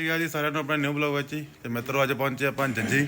ਸ਼੍ਰੀ ਅਕਾਲ ਜੀ ਸਾਰਿਆਂ ਨੂੰ ਆਪਣੇ ਨਿਊ ਬਲੌਗ ਵਿੱਚ ਜੀ ਤੇ ਮਿੱਤਰੋ ਅੱਜ ਪਹੁੰਚੇ ਆਪਾਂ ਜੱਜੀ।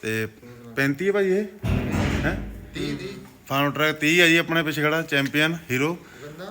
ਤੇ 35 ਹੈ ਭਾਈ ਇਹ? ਹੈ? 30 30 ਫਾਰਮ ਟਰੈਕ 30 ਹੈ ਜੀ ਆਪਣੇ ਪਿੱਛੇ ਖੜਾ ਚੈਂਪੀਅਨ ਹੀਰੋ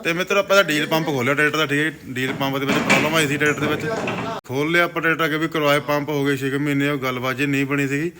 ਤੇ ਮਿੱਤਰੋ ਆਪਾਂ ਦਾ ਡੀਲ ਪੰਪ ਖੋਲਿਆ ਟਰੈਕਟਰ ਦਾ ਠੀਕ ਹੈ ਜੀ। ਡੀਲ ਪੰਪ ਦੇ ਵਿੱਚ ਪ੍ਰੋਬਲਮ ਆਈ ਸੀ ਟਰੈਕਟਰ ਦੇ ਵਿੱਚ। ਖੋਲ ਲਿਆ ਆਪਾਂ ਟਰੈਕਟਰ ਅੱਗੇ ਵੀ ਕਰਵਾਏ ਪੰਪ ਹੋ ਗਏ 6 ਮਹੀਨੇ ਉਹ ਗੱਲਬਾਤ ਜੀ ਨਹੀਂ ਬਣੀ ਸੀਗੀ।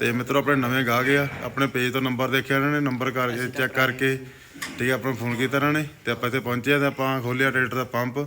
ਤੇ ਮਿੱਤਰੋ ਆਪਣੇ ਨਵੇਂ ਗਾਹ ਗਿਆ ਆਪਣੇ ਪੇਜ ਤੋਂ ਨੰਬਰ ਦੇਖਿਆ ਇਹਨਾਂ ਨੇ ਨੰਬਰ ਕਰਕੇ ਚੈੱਕ ਕਰਕੇ ਠੀਕ ਹੈ ਆਪਾਂ ਨੂੰ ਫੋਨ ਕੀਤਾ ਇਹਨਾਂ ਨੇ। ਤੇ ਆਪਾਂ ਇੱਥੇ ਪਹੁੰਚੇ ਆ ਤੇ ਆਪਾਂ ਖੋਲਿਆ ਟਰੈਕਟਰ ਦਾ ਪੰਪ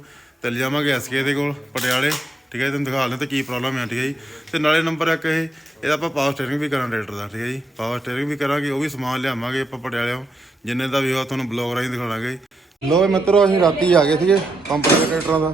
ਤੇ ਲਿਜਾਵਾਂਗੇ ਐਸਕੇ ਦੇ ਕੋਲ ਪਟਿਆਲੇ। ਠੀਕ ਹੈ ਜੀ, ਤੁਹਾਨੂੰ ਦਿਖਾ ਲੈਂਦੇ ਤੇ ਕੀ ਪ੍ਰੋਬਲਮ ਹੈ ਠੀਕ ਹੈ ਜੀ? ਤੇ ਨਾਲੇ ਨੰਬਰ ਇੱਕ ਇਹ ਇਹਦਾ ਆਪਾਂ ਪਾਵਰ ਸਟੀਅਰਿੰਗ ਵੀ ਕਰਾਂਗੇ ਟਰੈਕਟਰ ਦਾ ਠੀਕ ਹੈ ਜੀ? ਪਾਵਰ ਸਟੀਅਰਿੰਗ ਵੀ ਕਰਾਂਗੇ ਉਹ ਵੀ ਸਮਾਨ ਲਿਆਵਾਂਗੇ ਆਪਾਂ ਪਟਿਆਲਿਓਂ। ਜਿੰਨੇ ਦਾ ਵੀ ਹੋਇਆ ਤੁਹਾਨੂੰ ਬਲੌਗ ਰਾਹੀਂ ਦਿਖਾਵਾਂਗੇ ਲੋ ਮਿੱਤਰੋ ਅਸੀਂ ਰਾਤੀ ਆ ਗਏ ਸੀਗੇ ਪੰਪ ਦੇ ਟਰੈਕਟਰਾਂ ਦਾ।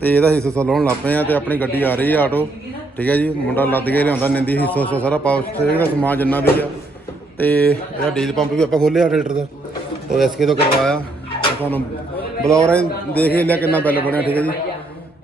ਤੇ ਇਹਦਾ ਹਿੱਸਾ ਲਾਉਣ ਲੱਗ ਪਏ ਆ ਤੇ ਆਪਣੀ ਗੱਡੀ ਆ ਰਹੀ ਆ ਆਟੋ। ਠੀਕ ਹੈ ਜੀ? ਮੁੰਡਾ ਲੱਦ ਕੇ ਲਿਆਉਂਦਾ ਨਿੰਦੀ ਹਿੱਸਾ ਹੁੱਸਾ ਸਾਰਾ ਪਾਵਰ ਸਟੀਅਰਿੰਗ ਦਾ ਸਮਾਨ ਜਿੰਨਾ ਵੀ ਆ। ਤੇ ਇਹਦਾ ਡੀਜ਼ਲ ਪੰਪ ਵੀ ਆਪਾਂ ਖੋਲਿਆ ਟਰੈਕਟਰ ਦਾ। ਤੇ ਐਸਕੇ ਤੋਂ ਕਰਵਾਇਆ। ਤੇ ਤੁਹਾਨੂੰ ਬਲੌਗ ਰਾਹੀਂ ਦੇਖ ਹੀ ਲਿਆ ਕਿੰਨਾ ਬਿੱਲ ਬਣਿਆ ਠੀਕ ਹੈ ਜੀ?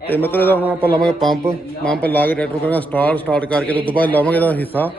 ਤੇ ਮਤਲਬ ਇਹਦਾ ਹੁਣ ਆਪਾਂ ਲਾਵਾਂਗੇ ਪੰਪ ਪੰਪ ਲਾ ਕੇ ਟਰੈਕਟਰ ਕਰਾਂਗੇ ਸਟਾਰਟ ਸਟਾਰਟ ਕਰਕੇ ਤੇ ਉਸ ਤੋਂ ਬਾਅਦ ਲਾਵਾਂਗੇ ਇਹਦਾ ਹਿੱਸਾ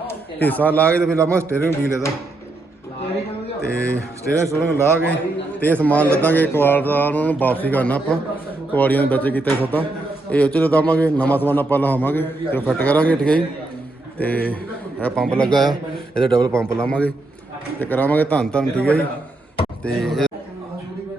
ਹਿੱਸਾ ਲਾ ਕੇ ਤੇ ਫਿਰ ਲਾਵਾਂਗੇ ਸਟੀਅਰਿੰਗ ਵੀਲ ਇਹਦਾ। ਤੇ ਸਟੀਅਰਿੰਗ ਸਟੂਰਿੰਗ ਲਾ ਕੇ ਤੇ ਇਹ ਸਮਾਨ ਲੱਦਾਂਗੇ ਕੁਆੜ ਦਾ, ਉਹਨਾਂ ਨੂੰ ਵਾਪਸੀ ਕਰਨਾ ਆਪਾਂ ਕੁਆੜੀਆਂ ਦੇ ਵਿੱਚ ਕੀਤਾ ਸੌਦਾ। ਇਹ ਉੱਚ ਲਦਾਵਾਂਗੇ ਨਵਾਂ ਸਮਾਨ ਆਪਾਂ ਲਾਵਾਂਗੇ ਤੇ ਫਿੱਟ ਕਰਾਂਗੇ ਠੀਕ ਹੈ ਜੀ। ਤੇ ਇਹ ਪੰਪ ਲੱਗਾ ਆ, ਇਹਦੇ ਡਬਲ ਪੰਪ ਲਾਵਾਂਗੇ ਤੇ ਕਰਾਵਾਂਗੇ ਧੰਨ ਧੰਨ ਠੀਕ ਹੈ ਜੀ। ਤੇ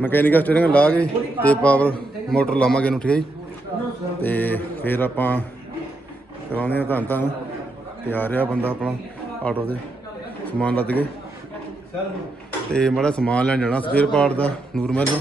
ਮਕੈਨੀਕਲ ਸਟੀਅਰਿੰਗ ਲਾ ਕੇ ਤੇ ਪਾਵਰ ਮੋਟਰ ਲਾਵਾਂਗੇ ਇਹਨੂੰ ਠੀਕ ਹੈ ਜੀ। ਤੇ ਫਿਰ ਆਪਾਂ ਕਰਾਉਂਦੇ ਆ ਧੰਨ ਧੰਨ। ਤੇ ਆ ਰਿਹਾ ਬੰਦਾ ਆਪਣਾ ਆਟੋ ਤੇ। ਸਮਾਨ ਲੱਦ ਕੇ। ਤੇ ਮਾੜਾ ਸਮਾਨ ਲੈਣ ਜਾਣਾ ਸਪੇਅਰ ਪਾਰਟ ਦਾ ਨੂਰਮਹਿਲ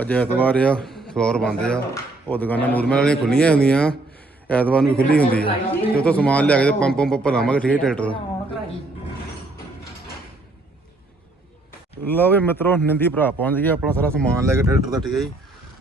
ਅੱਜ ਐਤਵਾਰ ਆ, ਫਲੋਰ ਬੰਦ ਆ। ਉਹ ਦੁਕਾਨਾਂ ਨੂਰਮਹਿਲ ਵਾਲੀਆਂ ਖੁੱਲੀਆਂ ਹੁੰਦੀਆਂ। ਐਤਵਾਰ ਨੂੰ ਵੀ ਖੁੱਲੀ ਹੁੰਦੀ ਆ। ਤੇ ਉਹ ਸਮਾਨ ਲਿਆ ਕੇ ਪੰਪ ਪੰਪ ਆਪਾਂ ਲਾਵਾਂਗੇ ਠੀਕ ਹੈ ਟਰੈਕਟਰ ਦਾ। ਲਓ ਵੀ ਮਿੱਤਰੋ, ਨਿੰਦੀ ਭਰਾ ਪਹੁੰਚ ਗਿਆ। ਆਪਣਾ ਸਾਰਾ ਸਮਾਨ ਲੈ ਕੇ ਟਰੈਕਟਰ ਦਾ ਠੀਕ ਹੈ ਜੀ।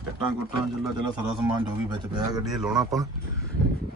ਟੱਟਾਂ ਕੁੱਟਾਂ ਚੱਲਾ ਚੱਲਾ ਸਾਰਾ ਸਮਾਨ ਜੋ ਵੀ ਵਿੱਚ ਪਿਆ, ਗੱਡੀ 'ਚ ਲਾਉਣਾ ਆਪਾਂ।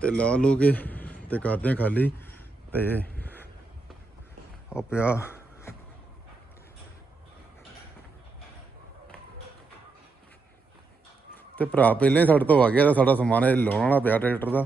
ਤੇ ਲਾ ਲੋ ਤੇ ਕਰਦੇ ਆ ਖਾਲੀ। ਤੇ ਉਹ ਪਿਆ। ਤੇ ਭਰਾ ਪਹਿਲਾਂ ਹੀ ਸਾਡੇ ਤੋਂ ਆ ਗਿਆ ਤਾਂ ਸਾਡਾ ਸਮਾਨ ਇਹ ਲਾਉਣ ਵਾਲਾ ਪਿਆ ਟਰੈਕਟਰ ਦਾ।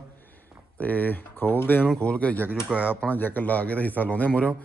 ਤੇ ਖੋਲਦੇ ਇਹਨੂੰ, ਖੋਲ ਕੇ ਜੈਕ ਜੁਕ ਆਇਆ ਆਪਣਾ, ਜੈਕ ਲਾ ਕੇ ਤਾਂ ਹਿੱਸਾ ਲਾਉਂਦੇ ਮੁਰਿਓ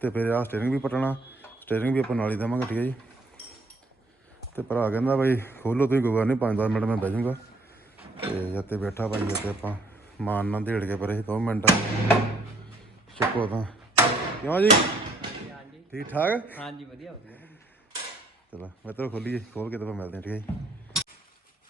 ਤੇ ਫਿਰ ਆਹ ਸਟੀਅਰਿੰਗ ਵੀ ਪਟਣਾ। ਸਟੀਅਰਿੰਗ ਵੀ ਆਪਾਂ ਨਾਲ ਹੀ ਦੇਵਾਂਗੇ, ਠੀਕ ਹੈ ਜੀ। ਤੇ ਭਰਾ ਕਹਿੰਦਾ ਬਾਈ ਖੋਲੋ ਤੁਸੀਂ ਕੋਈ ਗੱਲ ਨਹੀਂ 5-10 ਮਿੰਟ ਮੈਂ ਬਹਿ ਜਾਊਂਗਾ। ਤੇ ਜਦ ਤੇ ਬੈਠਾ ਭਾਈ ਜਦ ਤੇ ਆਪਾਂ ਮਾਨ ਨਾਲ ਢੇੜ ਕੇ ਪਰੇ 2 ਮਿੰਟ। ਚੱਕੋ ਤਾਂ। ਕਿਉਂ ਜੀ? ਠੀਕ ਠਾਕ ਹਾਂਜੀ ਵਧੀਆ ਵਧੀਆ। ਚਲੋ ਮਿੱਤਰੋ ਖੋਲੀਏ ਖੋਲ ਕੇ ਤਾਂ ਮਿਲਦੇ ਹਾਂ ਠੀਕ ਹੈ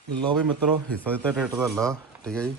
ਜੀ। ਲਓ ਵੀ ਮਿੱਤਰੋ ਹਿੱਸਾ ਦਿੱਤਾ ਟਰੈਕਟਰ ਦਾ ਲਾ ਠੀਕ ਹੈ ਜੀ।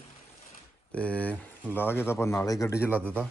ਤੇ ਲਾ ਕੇ ਤਾਂ ਆਪਾਂ ਨਾਲੇ ਗੱਡੀ 'ਚ ਲੱਦ ਦਿੱਤਾ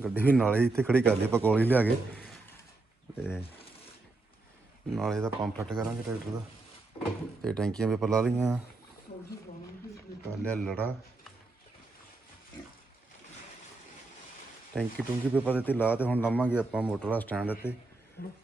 ਗੱਡੀ ਵੀ ਨਾਲੇ ਇੱਥੇ ਖੜੀ ਕਰ ਲਈ ਆਪਾਂ ਕੋਲ ਹੀ ਲਿਆ ਕੇ। ਤੇ ਨਾਲੇ ਦਾ ਪੰਪ ਫਿੱਟ ਕਰਾਂਗੇ ਟਰੈਕਟਰ ਦਾ। ਤੇ ਟੈਂਕੀਆਂ ਪੇਪਰ ਲਾ ਲਈਆਂ। ਕਰ ਲਿਆ ਲੜਾ। ਟੈਂਕੀ ਟੁੰਕੀ ਪੇਪਰ ਆਪਾਂ ਦਿੱਤੀ, ਲਾ ਤੇ ਹੁਣ ਲਾਵਾਂਗੇ ਆਪਾਂ ਮੋਟਰ ਦਾ ਸਟੈਂਡ ਤੇ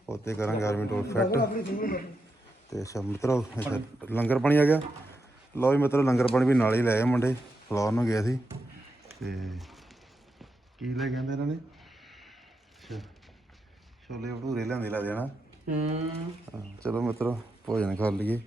ਉੱਤੇ ਕਰਾਂਗੇ ਆਰਮੀ ਟੋਲ ਫਿੱਟ। ਤੇ ਅੱਛਾ, ਮਿੱਤਰੋ ਲੰਗਰ ਪਾਣੀ ਆ ਗਿਆ। ਲਓ ਵੀ ਮਿੱਤਰੋ, ਲੰਗਰ ਪਾਣੀ ਵੀ ਨਾਲ ਹੀ ਲੈ ਆਏ ਮੁੰਡੇ। ਫਲੋਰ ਨੂੰ ਗਿਆ ਸੀ। ਤੇ ਕੀ ਲੈ ਕਹਿੰਦੇ ਇਹਨਾਂ ਨੇ? ਅੱਛਾ, ਛੋਲੇ ਭਟੂਰੇ ਲਿਆਂਦੇ ਲੱਗਦੇ ਨਾ ਹੂੰ। ਚਲੋ ਮਿੱਤਰੋ ਭੋਜਨ ਖਾ ਲਈਏ।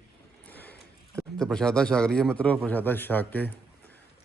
ਤੇ- ਪ੍ਰਸ਼ਾਦਾ ਛਕ ਲਈਏ ਮਿੱਤਰੋ ਪ੍ਰਸ਼ਾਦਾ ਛਕ ਕੇ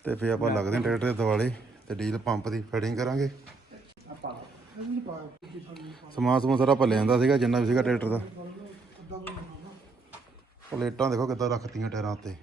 ਤੇ ਫਿਰ ਆਪਾਂ ਲੱਗਦੇ ਹਾਂ ਟਰੈਕਟਰ ਦੇ ਤੇ ਡੀਜ਼ਲ ਪੰਪ ਦੀ ਫਿਟਿੰਗ ਕਰਾਂਗੇ। ਸਮਾਨ ਸਮੂਨ ਸਾਰਾ ਆਪਾਂ ਲੈ ਆਂਦਾ ਸੀਗਾ ਜਿੰਨਾ ਵੀ ਸੀਗਾ ਟਰੈਕਟਰ ਦਾ। ਪਲੇਟਾਂ ਦੇਖੋ ਕਿੱਦਾਂ ਰੱਖਤੀਆਂ ਟਾਇਰਾਂ ਉੱਤੇ।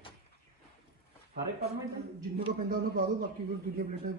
ਜਿੰਨੇ ਕੋ ਪੈਂਦਾ ਉਹਨੂੰ ਪਾ ਦਿਓ ਬਾਕੀ ਫਿਰ ਦੂਜੀਆਂ ਪਲੇਟਾਂ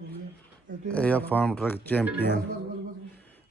ਇੱਥੇ ਇਹ ਆ farm truck champion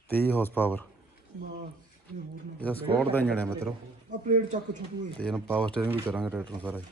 30 horse power ਇਹਦਾ ਸਕੌਟ ਦਾ ਇੰਜਣ ਹੈ ਮਿੱਤਰੋ। ਆ ਪਲੇਟ ਚੱਕ ਛੋਟੂ ਹੋਏ ਤੇ ਇਹਨੂੰ ਪਾਵਰ ਸਟੀਅਰਿੰਗ ਵੀ ਕਰਾਂਗੇ ਟਰੈਕਟਰ ਨੂੰ ਸਾਰਾ ਹੀ।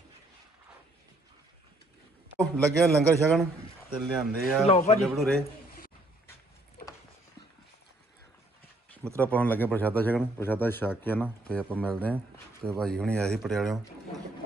ਲੱਗਿਆ ਲੰਗਰ ਛਕਣ। ਤੇ ਲਿਆਂਦੇ ਆ ਛੋਲੇ ਭਟੂਰੇ। ਮਿੱਤਰ ਆਪਾਂ ਹੁਣ ਲੱਗੇ ਪ੍ਰਸ਼ਾਦਾ ਛਕਣ। ਪ੍ਰਸ਼ਾਦਾ ਛਕ ਕੇ ਨਾ ਫੇਰ ਆਪਾਂ ਮਿਲਦੇ ਆਂ। ਤੇ ਭਾਜੀ ਹੁਣੀ ਆਏ ਸੀ ਪਟਿਆਲਿਓਂ।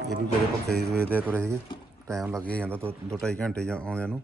ਇਹ ਵੀ ਬੜੇ ਭੁੱਖੇ ਹੀ ਸਵੇਰ ਤੁਰੇ ਸੀਗੇ। ਟਾਈਮ ਲੱਗ ਹੀ ਜਾਂਦਾ ਦੋ ਦੋ ਢਾਈ ਘੰਟੇ ਜਾਂ ਆਉਂਦਿਆਂ ਨੂੰ।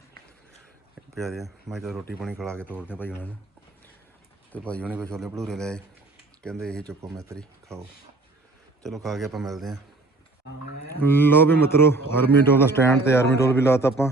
ਪਿਆਰਿਆ ਮੈਂ ਤਾਂ ਰੋਟੀ ਪਾਣੀ ਖਿਲਾ ਕੇ ਤੋਰਦੇ ਆਂ ਭਾਈ ਹੁਣਾਂ ਨੂੰ। ਤੇ ਭਾਈ ਹੁਣੀ ਕੋਈ ਛੋਲੇ ਭਟੂਰੇ ਲੈ ਆਏ। ਕਹਿੰਦੇ ਇਹੀ ਚੁੱਕੋ ਮਿਸਤਰੀ ਖਾਓ। ਚਲੋ ਖਾ ਕੇ ਆਪਾਂ ਮਿਲਦੇ ਆਂ ਲੋ ਵੀ ਮਿੱਤਰੋ, ਆਰਮੀ ਟੋਲ ਦਾ ਸਟੈਂਡ ਤੇ ਆਰਮੀ ਡੋਲ ਵੀ ਲਾਤਾ ਆਪਾਂ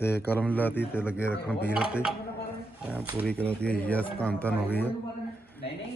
ਤੇ ਕਲਮ ਵੀ ਲਾਤੀ ਤੇ ਲੱਗੇ ਰੱਖਣ ਵੀਰ 'ਤੇ ਐਂ ਪੂਰੀ ਕਰਾਤੀ ਹੈ ਧੰਨ ਧੰਨ ਹੋ ਗਈ ਆ।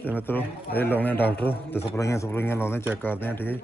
ਤੇ ਮਿੱਤਰੋ, ਇਹ ਲਾਉਂਦੇ ਆ ਡਾਕਟਰ ਤੇ ਸਪਲਾਈਆਂ ਸਪਲਾਈਆਂ ਲਾਉਂਦੇ ਚੈੱਕ ਕਰਦੇ ਆ ਠੀਕ ਹੈ ਜੀ।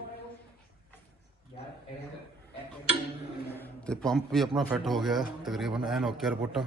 ਤੇ ਪੰਪ ਵੀ ਆਪਣਾ ਫਿੱਟ ਹੋ ਗਿਆ, ਤਕਰੀਬਨ ਐਨ ਓਕੇ ਰਿਪੋਰਟਾਂ।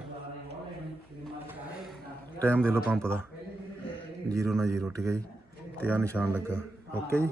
ਟਾਈਮ ਦੇ ਲਓ ਪੰਪ ਦਾ। ਜ਼ੀਰੋ ਨਾ ਜ਼ੀਰੋ, ਠੀਕ ਹੈ ਜੀ। ਤੇ ਆ ਨਿਸ਼ਾਨ ਲੱਗਾ। ਓਕੇ ਜੀ?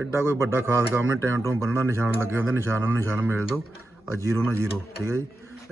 ਐਡਾ ਕੋਈ ਵੱਡਾ ਖਾਸ ਕੰਮ ਨਹੀਂ ਟਾਈਮ ਟੂਮ ਬੰਨਣਾ, ਨਿਸ਼ਾਨ ਲੱਗੇ ਹੁੰਦੇ, ਨਿਸ਼ਾਨ ਨੂੰ ਨਿਸ਼ਾਨ ਮਿਲ ਦਿਓ। ਆ ਜੀਰੋ ਨਾ ਜੀਰੋ ਠੀਕ ਹੈ ਜੀ?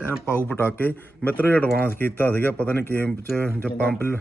ਐਨ ਪਾਉ ਪਟਾਕੇ। ਮਿੱਤਰੋ, ਇਹ ਐਡਵਾਂਸ ਕੀਤਾ ਸੀਗਾ, ਪਤਾ ਨਹੀਂ ਕੇਮ ਚ ਜਾਂ ਪੰਪ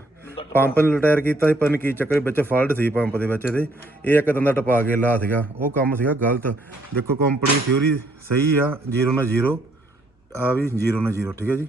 ਪੰਪ ਲਟਾਇਰ ਕੀਤਾ ਸੀ, ਪਤਾ ਨਹੀਂ ਕੀ ਚੱਕਰ ਵਿੱਚ ਫਾਲਟ ਸੀ ਪੰਪ ਦੇ ਵਿੱਚ ਇਹਦੇ। ਇਹ ਇੱਕ ਦੰਦਾ ਟਪਾ ਕੇ ਲਾ ਸੀਗਾ। ਉਹ ਕੰਮ ਸੀਗਾ ਗਲਤ। ਦੇਖੋ ਕੰਪਨੀ ਥਿਊਰੀ ਸਹੀ ਆ ਜੀਰੋ ਨਾ ਜੀਰੋ ਆ ਵੀ ਜੀਰੋ ਨਾ ਜੀਰੋ ਠੀਕ ਹੈ ਜੀ?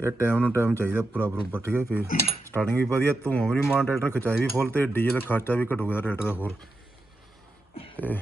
ਇਹ ਟਾਈਮ ਨੂੰ ਟਾਈਮ ਚਾਹੀਦਾ ਪੂਰਾ ਬਰੋਬਰ, ਠੀਕ ਹੈ ਫਿਰ ਸਟਾਰਟਿੰਗ ਵੀ ਵਧੀਆ, ਧੂਆਂ ਵੀ ਨਹੀਂ ਮਾਨ ਟਰੈਕਟਰ ਖਿਚਾਈ ਵੀ ਫੁੱਲ ਤੇ ਡੀਜ਼ਲ ਖਰਚਾ ਵੀ ਘਟੂਗਾ ਟਰੈਕਟਰ ਦਾ ਹੋਰ। ਤੇ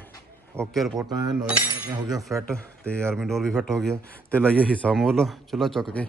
ਓਕੇ ਰਿਪੋਰਟਾਂ ਐ ਨੋਏ ਹੋ ਗਿਆ ਫਿੱਟ ਤੇ ਆਰਮੀ ਡੋਰ ਵੀ ਫਿੱਟ ਹੋ ਗਿਆ ਤੇ ਲਾਈਏ ਹਿੱਸਾ ਮੁੱਲ, ਚੁੱਲਾ ਚੁੱਕ ਕੇ।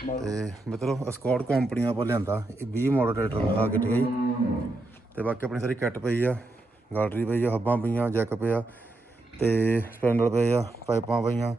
ਤੇ ਮਿੱਤਰੋ ਸਕਾਟ ਕੰਪਨੀ ਆਪਾਂ ਲਿਆਂਦਾ, ਇਹ 20 ਮਾਡਲ ਟਰੈਕਟਰ ਆ ਕੇ, ਠੀਕ ਹੈ ਜੀ। ਤੇ ਬਾਕੀ ਆਪਣੀ ਸਾਰੀ ਕਿੱਟ ਪਈ ਆ ਗਾਲਰੀ ਪਈ ਆ, ਹੱਬਾਂ ਪਈਆਂ, ਜੈਕ ਪਿਆ, ਤੇ ਸਪੈਂਡਲ ਪਏ ਆ, ਪਾਈਪਾਂ ਪਈਆਂ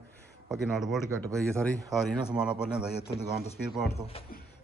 ਬਾਕੀ ਨਟ ਬੋਲਟ ਕਿੱਟ ਪਈ ਆ ਸਾਰੀ। ਹਾਰੀ ਨਾ ਸਮਾਨ ਆਪਾਂ ਲਿਆਂਦਾ ਜੀ ਇੱਥੋਂ ਦੁਕਾਨ ਤੋਂ ਸਪੇਅਰ ਪਾਰਟ ਤੋਂ।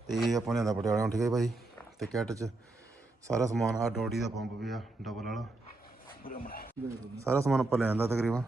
ਤੇ ਇਹ ਆਪਾਂ ਲਿਆਂਦਾ ਪਟਿਆਲਿਓਂ ਠੀਕ ਹੈ ਭਾਈ? ਤੇ ਕੈਟ 'ਚ ਸਾਰਾ ਸਮਾਨ ਆ ਡੋਡੀ ਦਾ ਪੰਪ ਵੀ ਆ ਡਬਲ ਵਾਲਾ। ਸਾਰਾ ਸਮਾਨ ਆਪਾਂ ਲਿਆਂਦਾ ਤਕਰੀਬਨ।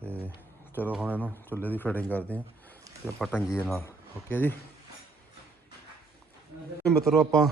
ਤੇ ਚਲੋ ਹੁਣ ਇਹਨੂੰ ਚੁੱਲ੍ਹੇ ਦੀ ਫਿਟਿੰਗ ਕਰਦੇ ਆ ਤੇ ਆਪਾਂ ਟੰਗੀਏ ਨਾਲ ਓਕੇ ਜੀ? ਮਿੱਤਰੋ ਆਪਾਂ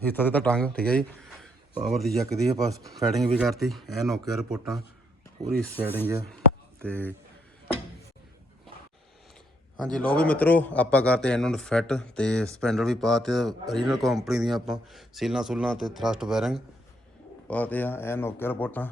ਹਿੱਸਾ ਤੇ ਤਾਂ ਟੰਗ, ਠੀਕ ਹੈ ਜੀ? ਪਾਵਰ ਦੀ ਜੱਕ ਦੀ ਆਪਾਂ ਫੈਟਿੰਗ ਵੀ ਕਰਤੀ ਐ ਨੋਕਿਆ ਰਿਪੋਰਟਾਂ, ਪੂਰੀ ਸੈਟਿੰਗ ਹੈ ਤੇ ਹਾਂਜੀ ਲੋ ਵੀ ਮਿੱਤਰੋ, ਆਪਾਂ ਕਰਤੇ ਇਹਨਾਂ ਨੂੰ ਫਿੱਟ ਤੇ ਸਪੈਂਡਰ ਵੀ ਪਾਤੇ ਓਰੀਜਨਲ ਕੰਪਨੀ ਦੀਆਂ ਆਪਾਂ ਸੀਲਾਂ ਸੂਲਾਂ ਤੇ ਥਰਸਟ ਬੈਰਿੰਗ ਪਾਤੇ ਆ ਐਨ ਓਕੇ ਰਿਪੋਰਟਾਂ।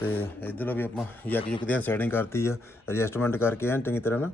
ਤੇ ਇਧਰ ਵੀ ਆਪਾਂ ਯੱਕ ਯੁੱਕ ਦੀਆਂ ਸੈਟਿੰਗ ਕਰਤੀ ਆ ਐਡਜਸਟਮੈਂਟ ਕਰਕੇ ਐਨ ਚੰਗੀ ਤਰ੍ਹਾਂ ਨਾ,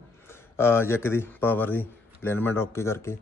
ਆ ਯੱਕ ਦੀ ਪਾਵਰ ਦੀ ਅਲਾਈਨਮੈਂਟ ਓਕੇ ਕਰਕੇ।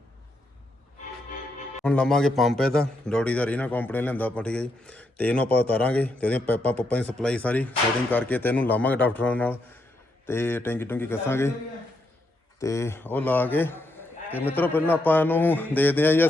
ਹੁਣ ਲਵਾਂਗੇ ਪੰਪ ਇਹਦਾ ਡੋਡੀ ਦਾ ਰੀਨਾ ਕੰਪਨੀ ਲਿਆਂਦਾ ਆਪਾਂ, ਠੀਕ ਹੈ ਜੀ। ਤੇ ਇਹਨੂੰ ਆਪਾਂ ਉਤਾਰਾਂਗੇ ਤੇ ਉਹਦੀਆਂ ਪਾਈਪਾਂ ਪੱਪਾਂ ਦੀ ਸਪਲਾਈ ਸਾਰੀ ਸੈਟਿੰਗ ਕਰਕੇ ਤੇ ਇਹਨੂੰ ਲਾਵਾਂਗੇ ਡਾਕਟਰਾਂ ਨਾਲ। ਤੇ ਟੈਂਕੀ ਟੁੰਕੀ ਕੱਸਾਂਗੇ ਤੇ ਉਹ ਲਾ ਕੇ ਤੇ ਮਿੱਤਰੋ ਪਹਿਲਾਂ ਆਪਾਂ ਇਹਨੂੰ ਦੇਖਦੇ ਆ ਜਾਂ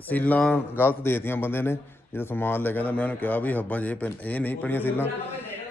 ਸੀਲਾਂ ਗਲਤ ਦੇਤੀਆਂ ਬੰਦੇ ਨੇ ਜਦੋਂ ਸਮਾਨ ਲੈ ਕੇ ਆਂਦਾ, ਮੈਂ ਉਹਨੂੰ ਕਿਹਾ ਵੀ ਹੱਬਾਂ 'ਚ ਇਹ ਪੈਣ- ਇਹ ਨਹੀਂ ਪੈਣੀਆਂ ਸੀਲਾਂ,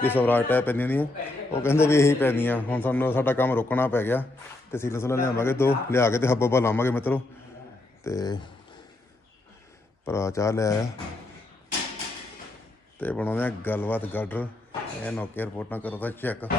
ਵੀ ਸਵਰਾਜ ਟਾਇਪ ਪੈਂਦੀਆਂ ਦੀਆਂ ਉਹ ਕਹਿੰਦੇ ਵੀ ਇਹੀ ਪੈਂਦੀਆਂ, ਹੁਣ ਸਾਨੂੰ ਸਾਡਾ ਕੰਮ ਰੋਕਣਾ ਪੈ ਗਿਆ ਤੇ ਸੀਲਾਂ ਸੁਲਾਂ ਲਿਆਵਾਂਗੇ, ਦੋ ਲਿਆ ਕੇ ਤੇ ਹੱਬ ਹੱਬਾ ਲਾਵਾਂਗੇ ਮਿੱਤਰੋ। ਤੇ ਭਰਾ ਚਾਹ ਲੈ ਆਇਆ। ਤੇ ਬਣਾਉਂਦੇ ਆ ਗੱਲਬਾਤ, ਗਾਡਰ। ਇਹ ਨੋਕੇ ਰਿਪੋਰਟਾਂ ਕਰਦਾ ਚੈੱਕ।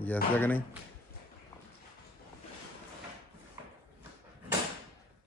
ਯੈਸ ਜਾਂ ਕਿ ਨਹੀਂ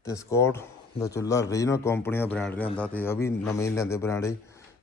ਤੇ ਸਕਾਟ ਦਾ ਚੁੱਲ੍ਹਾ ਰੀਜਨਲ ਕੰਪਨੀ ਦਾ ਬ੍ਰਾਂਡ ਲਿਆਂਦਾ ਤੇ ਆ ਵੀ ਨਵੇਂ ਹੀ ਲਿਆਂਦੇ ਬ੍ਰਾਂਡ ਹੀ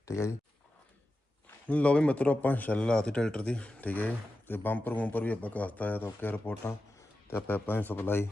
ਠੀਕ ਹੈ ਜੀ। ਲਓ ਵੀ ਮਤਲਬ ਆਪਾਂ ਛੱਲ ਲਾਤੀ ਟਰੈਕਟਰ ਦੀ, ਠੀਕ ਹੈ ਜੀ। ਤੇ ਬੰਪਰ ਬੰਪਰ ਵੀ ਆਪਾਂ ਕਰਤਾ ਆ ਤਾਂ ਓਕੇ ਰਿਪੋਰਟਾਂ। ਤੇ ਪੈਪਾਂ ਦੀ ਸਪਲਾਈ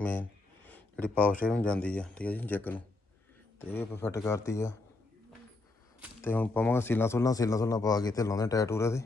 ਮੇਨ ਜਿਹੜੀ ਪਾਵਰ ਸਟੇਸ਼ਨ ਨੂੰ ਜਾਂਦੀ ਆ, ਠੀਕ ਹੈ ਜੀ ਜੈਕ ਨੂੰ। ਤੇ ਇਹ ਆਪਾਂ ਫਿੱਟ ਕਰਤੀ ਆ। ਤੇ ਹੁਣ ਪਾਵਾਂਗੇ ਸੀਲਾਂ ਸੁਲਾਂ ਸੀਲਾਂ ਸੁਲਾਂ ਪਾ ਕੇ ਤੇ ਲਾਉਂਦੇ ਟਾਇਰ ਟੂਰੇ ਤੇ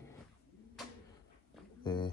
ਤੇ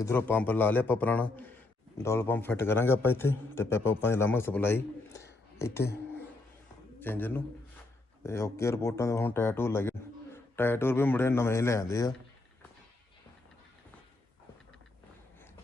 ਇਧਰੋਂ ਪੰਪ ਲਾ ਲਿਆ ਆਪਾਂ ਪੁਰਾਣਾ। ਡੋਲ ਪੰਪ ਫਿੱਟ ਕਰਾਂਗੇ ਆਪਾਂ ਇੱਥੇ ਤੇ ਪੈਪਾ ਪੰਪਾਂ ਦੀ ਲਾਵਾਂਗੇ ਸਪਲਾਈ ਇੱਥੇ ਚੇਂਜਰ ਨੂੰ। ਤੇ ਓਕੇ ਰਿਪੋਰਟਾਂ ਦੇ ਹੁਣ ਟਾਇਰ ਟੂਰ ਲੱਗੇ। ਟਾਇਰ ਟੂਰ ਵੀ ਮੁੰਡੇ ਨਵੇਂ ਹੀ ਲੈ ਆਂਦੇ ਆ।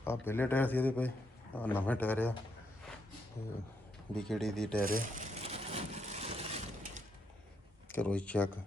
ਆ ਪਹਿਲੇ ਟਾਇਰ ਸੀ ਇਹਦੇ ਪਏ ਆ ਨਵੇਂ ਟਾਇਰ ਆ। ਬੀਕੇਡੀ ਦੀ ਟਾਇਰ ਆ। ਕਰੋ ਚੈੱਕ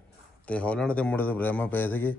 ਤੇ ਹਾਲੈਂਡ ਦੇ ਮੁੰਡੇ ਦੇ ਬ੍ਰੇਮਾ ਪਏ ਸੀਗੇ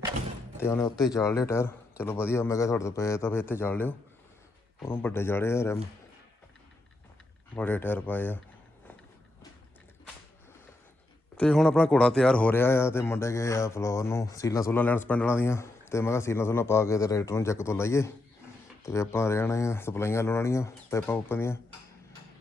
ਤੇ ਉਹਨੇ ਉੱਤੇ ਹੀ ਚਾੜ ਲਿਆ ਟਾਇਰ। ਚਲੋ ਵਧੀਆ, ਮੈਂ ਕਿਹਾ ਤੁਹਾਡੇ ਤੋਂ ਪਏ ਤਾਂ ਫਿਰ ਇੱਥੇ ਚੜ ਲਿਓ। ਉਹਨੂੰ ਵੱਡੇ ਜਾੜੇ ਆ, ਰੈਮ। ਬੜੇ ਟਾਇਰ ਪਾਏ ਆ। ਤੇ ਹੁਣ ਆਪਣਾ ਘੋੜਾ ਤਿਆਰ ਹੋ ਰਿਹਾ ਆ ਤੇ ਮੁੰਡੇ ਗਏ ਆ ਫਲੋਰ ਨੂੰ, ਸੀਲਾਂ ਸੂਲਾਂ ਲੈਣ ਸਪੈਂਡਲਾਂ ਦੀਆਂ। ਤੇ ਮੈਂ ਕਿਹਾ ਸੀਲਾਂ ਸੂਲਾਂ ਪਾ ਕੇ ਤੇ ਰੇਟਰ ਨੂੰ ਜੱਕ ਤੋਂ ਲਾਈਏ। ਤੇ ਫਿਰ ਆਪਾਂ ਰਹਿਣਾ ਆ, ਸਪਲਾਈਆਂ ਲਾਉਣੀਆਂ ਪਾਈਪਾਂ ਉੱਪਰ ਦੀਆਂ।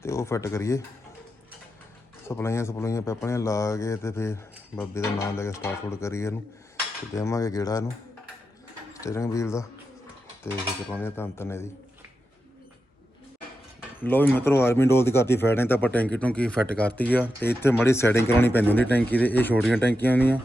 ਤੇ ਉਹ ਫਿੱਟ ਕਰੀਏ। ਸਪਲਾਈਆਂ ਸਪਲਾਈਆਂ ਪਾਈਪਾਂ ਲਾ ਕੇ ਤੇ ਫਿਰ ਬਾਬੇ ਦਾ ਨਾਮ ਲੈ ਕੇ ਸਟਾਰਟ ਫੁੱਟ ਕਰੀਏ ਇਹਨੂੰ। ਤੇ ਦੇਵਾਂਗੇ ਗੇੜਾ ਇਹਨੂੰ। ਸਟੀਅਰਿੰਗ ਵੀਲ ਦਾ, ਤੇ ਫਿਰ ਚਲਾਉਂਦੇ ਆ ਧੰਨ ਧੰਨ ਇਹਦੀ ਲੋ ਵੀ ਮਿੱਤਰੋ, ਆਰਮੀ ਡੋਲ ਦੀ ਕਰਤੀ ਫੈਟਿੰਗ ਤਾਂ ਆਪਾਂ ਟੈਂਕੀ ਟੁੰਕੀ ਫਿੱਟ ਕਰਤੀ ਆ। ਤੇ ਇੱਥੇ ਮੜੀ ਸੈਟਿੰਗ ਕਰਾਉਣੀ ਪੈਂਦੀ ਹੁੰਦੀ ਟੈਂਕੀ ਦੇ, ਇਹ ਛੋਟੀਆਂ ਟੈਂਕੀਆਂ ਹੁੰਦੀਆਂ।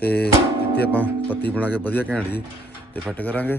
ਤੇ ਇੱਥੇ ਆਪਾਂ ਪੱਤੀ ਬਣਾ ਕੇ ਵਧੀਆ ਘੈਂਟ ਜੀ, ਤੇ ਫਿੱਟ ਕਰਾਂਗੇ।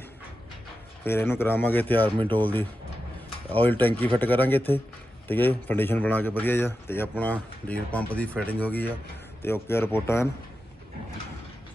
ਫਿਰ ਇਹਨੂੰ ਕਰਾਵਾਂਗੇ ਇੱਥੇ ਆਰਮੀ ਡੋਲ ਦੀ ਆਇਲ ਟੈਂਕੀ ਫਿੱਟ ਕਰਾਂਗੇ ਇੱਥੇ। ਠੀਕ ਹੈ ਫੰਡੇਸ਼ਨ ਬਣਾ ਕੇ ਵਧੀਆ ਜਿਹਾ, ਤੇ ਆਪਣਾ ਡੀਲ ਪੰਪ ਦੀ ਫਿਟਿੰਗ ਹੋ ਗਈ ਆ। ਤੇ ਓਕੇ ਰਿਪੋਰਟਾਂ ਹਨ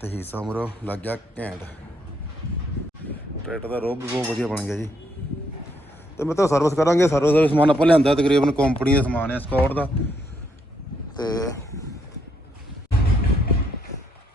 ਤੇ ਹੀਸਾ ਮਰੋ, ਲੱਗ ਗਿਆ ਘੈਂਟ। ਟਰੈਕਟਰ ਦਾ ਰੋਬ ਵੀ ਬਹੁਤ ਵਧੀਆ ਬਣ ਗਿਆ ਜੀ। ਤੇ ਮੈਂ ਤਾਂ ਸਰਵਿਸ ਕਰਾਂਗੇ ਸਰਵਿਸ ਦਾ ਸਮਾਨ ਆਪਾਂ ਲਿਆਂਦਾ ਤਕਰੀਬਨ ਕੰਪਨੀ ਦਾ ਸਮਾਨ ਹੈ ਸਕਾਟ ਦਾ। ਤੇ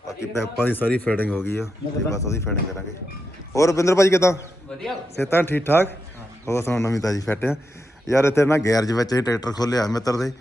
ਬਾਕੀ ਪੈਪਾਂ ਦੀ ਸਾਰੀ ਫਿਟਿੰਗ ਹੋ ਗਈ ਆ ਤੇ ਬਸ ਉਹਦੀ ਫਿਟਿੰਗ ਕਰਾਂਗੇ। ਹੋਰ ਰਵਿੰਦਰ ਭਾਜੀ ਕਿਦਾਂ? ਵਧੀਆ। ਸਿਹਤਾਂ ਠੀਕ ਠਾਕ ਹੋਰ ਸੁਣਾ ਨਵੀਂ ਤਾਜੀ ਫਿੱਟ ਆ। ਯਾਰ ਇੱਥੇ ਨਾ ਗੈਰਜ ਵਿੱਚ ਹੀ ਟਰੈਕਟਰ ਖੋਲਿਆ ਮਿੱਤਰ ਦੇ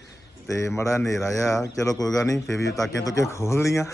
ਤੇ ਮੜਾ ਹਨੇਰਾ ਆ। ਚਲੋ ਕੋਈ ਗੱਲ ਨਹੀਂ ਫੇਰ ਵੀ ਤਾਕੀਆਂ ਤੁਕੀਆਂ ਖੋਲ ਲੀਆਂ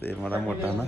ਤੇ ਮੜਾ ਮੋਟਾ ਨਾ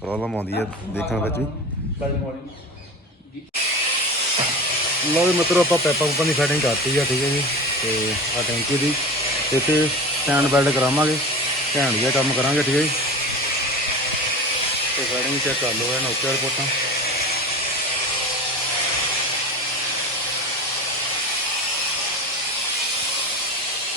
ਪ੍ਰੋਬਲਮ ਆਉਂਦੀ ਹੈ ਦੇਖਣ ਵਿੱਚ ਵੀ। ਕੱਲ ਮਾਰਨਿੰਗ ਲਓ ਵੀ ਮਤਲਬ ਆਪਾਂ ਪੈਪਾਂ ਪੂਪਾਂ ਦੀ ਫਿਟਿੰਗ ਕਰਤੀ ਆ, ਠੀਕ ਹੈ ਜੀ। ਤੇ ਆ ਟੈਂਕੀ ਦੀ ਤੇ ਇੱਥੇ ਸਟੈਂਡ ਬੈਲਟ ਕਰਾਵਾਂਗੇ। ਘੈਂਟ ਜਿਹਾ ਕੰਮ ਕਰਾਂਗੇ, ਠੀਕ ਹੈ ਜੀ। ਤੇ ਸੈਟਿੰਗ ਚੈੱਕ ਕਰ ਲਓ ਇਹ ਨੋਕੀਆ ਰਿਪੋਰਟਾਂ।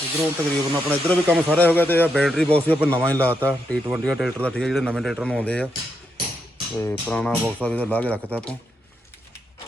ਇਧਰੋਂ ਤਕਰੀਬਨ ਆਪਣਾ ਇਧਰ ਵੀ ਕੰਮ ਸਾਰਾ ਹੋ ਗਿਆ ਤੇ ਆ ਬੈਟਰੀ ਬਾਕਸ ਵੀ ਆਪਾਂ ਨਵਾਂ ਹੀ ਲਾਤਾ। T20 ਦਾ ਟਰੈਕਟਰ ਦਾ, ਠੀਕ ਹੈ ਜਿਹੜੇ ਨਵੇਂ ਟਰੈਕਟਰ ਨੂੰ ਆਉਂਦੇ ਆ। ਤੇ ਪੁਰਾਣਾ ਬਾਕਸ ਆ ਵੀ ਤਾਂ ਲਾ ਕੇ ਰੱਖਤਾ ਆਪਾਂ।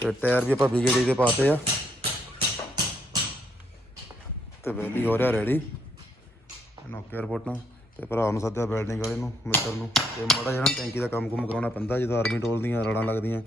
ਤੇ ਟਾਇਰ ਵੀ ਆਪਾਂ BKD ਦੇ ਪਾਤੇ ਆ। ਤੇ ਵੈਲੀ ਹੋ ਰਿਹਾ ਰੈਡੀ ਨੋਕੀਆ ਰਿਪੋਰਟਾਂ ਤੇ ਭਰਾ ਨੂੰ ਸੱਦਿਆ ਵੈਲਡਿੰਗ ਵਾਲੇ ਨੂੰ, ਮਿੱਤਰ ਨੂੰ। ਤੇ ਮਾੜਾ ਜਿਹਾ ਟੈਂਕੀ ਦਾ ਕੰਮ ਕੁਮ ਕਰਾਉਣਾ ਪੈਂਦਾ, ਜਦੋਂ ਆਰਮੀ ਟੋਲ ਦੀਆਂ ਰੜਾਂ ਲੱਗਦੀਆਂ।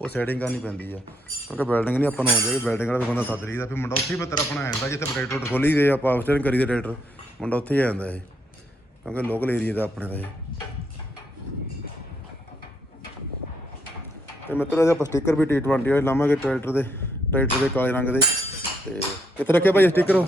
ਉਹ ਸੈਟਿੰਗ ਕਰਨੀ ਪੈਂਦੀ ਆ। ਕਿਉਂਕਿ ਵੈਲਡਿੰਗ ਨਹੀਂ ਆਪਾਂ ਨੂੰ ਆਉਂਦੀ ਵੈਲਡਿੰਗ ਵਾਲਾ ਵੀ ਬੰਦਾ ਸੱਦ ਲਈਦਾ। ਫਿਰ ਮੁੰਡਾ ਉੱਥੇ ਹੀ ਬੱਤਰ ਆਪਣਾ ਆ ਜਿੱਥੇ ਟਰੈਕਟਰ ਖੋਲੀ ਗਏ ਆਪਾਂ ਆਫਸਟਰ ਕਰੀ ਟਰੈਕਟਰ ਮੁੰਡਾ ਉੱਥੇ ਹੀ ਆ ਜਾਂਦਾ ਇਹ। ਕਿਉਂਕਿ ਲੋਕਲ ਏਰੀਆ ਦਾ ਆਪਣੇ ਦਾ ਇਹ। ਤੇ ਮਿੱਤਰੋ ਇਹਦੇ ਆਪਾਂ ਸਟicker ਵੀ T20 ਵਾਲੇ ਲਾਵਾਂਗੇ ਟਰੈਕਟਰ ਦੇ ਟਰੈਕਟਰ ਦੇ ਕਾਲੇ ਰੰਗ ਦੇ। ਤੇ ਕਿੱਥੇ ਰੱਖਿਆ ਭਾਈ ਸਟicker ਉਹ?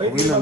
ਉਹ ਵੀ ਆ।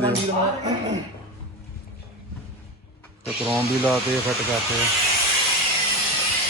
ਤੇ ਕ੍ਰੋਮ ਵੀ ਲਾਤੇ ਫਿੱਟ ਕਰਤੇ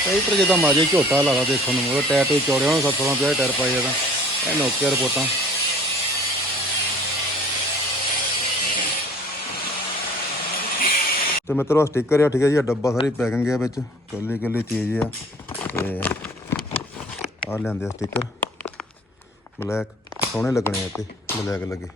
ਟਰੈਕਟਰ ਜਿਹਦਾ ਮਾਜੇ ਝੋਟਾ ਲਾਦਾ ਦੇਖਣ ਨੂੰ ਉਹ ਟਾਇਰ ਤੋਂ ਚੌੜਿਆ ਹੋਣਾ 750 ਟਾਇਰ ਪਾਏ ਇਹਦਾ ਇਹ ਨੋਕੀਆ ਰਿਪੋਰਟਾਂ। ਤੇ ਮਿੱਤਰੋ ਸਟicker ਆ, ਠੀਕ ਹੈ ਜੀ ਆ ਡੱਬਾ ਸਾਰੀ ਪੈਕਿੰਗ ਆ ਵਿੱਚ। ਕੱਲੀ ਕੱਲੀ ਚੀਜ਼ ਆ। ਤੇ ਆ ਲੈਂਦੇ ਆ ਸਟicker। ਬਲੈਕ ਸੋਹਣੇ ਲੱਗਣੇ ਆ ਤੇ ਬਲੈਕ ਲੱਗੇ।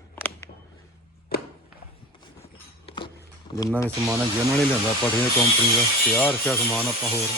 ਜਿੰਨਾ ਵੀ ਸਮਾਨ ਹੈ ਜਿਹਨਾਂ ਨੇ ਲਿਆਂਦਾ ਆਪਾਂ, ਠੀਕ ਕੰਪਨੀ ਦਾ। ਤੇ ਆਹ ਰੱਖਿਆ ਸਮਾਨ ਆਪਾਂ ਹੋਰ।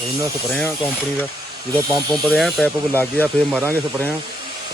ਇਹਨਾਂ ਸਪਰੇਆਂ ਕੰਪਨੀ ਦਾ। ਜਦੋਂ ਪੰਪ ਪੰਪ ਦੇ ਐਨ ਪੈਪ ਲੱਗ ਗਿਆ, ਫੇਰ ਮਾਰਾਂਗੇ ਸਪਰੇਆਂ।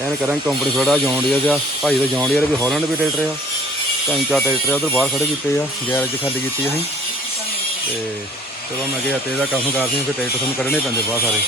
ਐਨ ਕਰਾਂਗੇ ਕੰਪਨੀ ਥੋੜਾ ਜੌਂਡੀਆ ਦਾ ਭਾਈ ਦਾ ਜੌਂਡੀਆ ਵੀ ਹਾਲੈਂਡ ਵੀ ਟਰੈਕਟਰ ਆ। ਤਿੰਨ ਚਾਰ ਟਰੈਕਟਰ ਉਧਰ ਬਾਹਰ ਖੜੇ ਕੀਤੇ ਆ, ਗੈਰੇਜ ਖਾਲੀ ਕੀਤੀ ਅਸੀਂ। ਤੇ ਚਲੋ ਮੈਂ ਕਿਹਾ ਤੇ ਇਹਦਾ ਕੰਮ ਕਰਦੇ ਹਾਂ ਫਿਰ ਟਰੈਕਟਰ ਸਾਨੂੰ ਕੱਢਣੇ ਪੈਂਦੇ ਬਾਹਰ ਸਾਰੇ।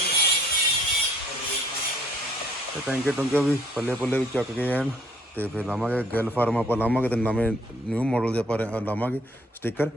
ਤੇ ਟੈਂਕੇ ਟੁੰਕੇ ਵੀ ਪੱਲੇ ਪੁੱਲੇ ਵੀ ਚੱਕ ਕੇ ਐਨ ਤੇ ਫਿਰ ਲਾਵਾਂਗੇ ਗਿੱਲ ਫਾਰਮ ਆਪਾਂ ਲਾਵਾਂਗੇ ਤੇ ਨਵੇਂ ਨਿਊ ਮਾਡਲ ਦੇ ਆਪਾਂ ਲਾਵਾਂਗੇ ਸਟicker।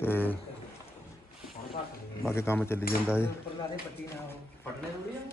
ਤੇ ਬਾਕੀ ਕੰਮ ਚੱਲੀ ਜਾਂਦਾ ਜੀ।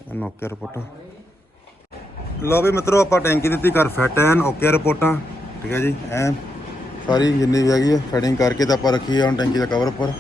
ਇਹ ਨੋਕੀਆ ਰਿਪੋਰਟਾਂ। ਲਓ ਵੀ ਮਿੱਤਰੋ, ਆਪਾਂ ਟੈਂਕੀ ਦਿੱਤੀ ਘਰ ਫਿੱਟ ਐਨ, ਓਕੇ ਰਿਪੋਰਟਾਂ। ਠੀਕ ਹੈ ਜੀ ਐਨ ਸਾਰੀ ਜਿੰਨੀ ਵੀ ਹੈਗੀ ਆ ਫਿਟਿੰਗ ਕਰਕੇ ਤਾਂ ਆਪਾਂ ਰੱਖੀ ਆ ਹੁਣ ਟੈਂਕੀ ਦਾ ਕਵਰ ਉੱਪਰ।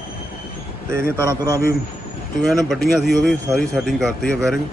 ਤੇ ਇਹਦੀਆਂ ਤਾਰਾਂ ਤੁਰਾਂ ਵੀ ਚੂਹਿਆਂ ਨੇ ਵੱਡੀਆਂ ਸੀ, ਉਹ ਵੀ ਸਾਰੀ ਸੈਟਿੰਗ ਕਰਤੀ ਆ ਵਾਇਰਿੰਗ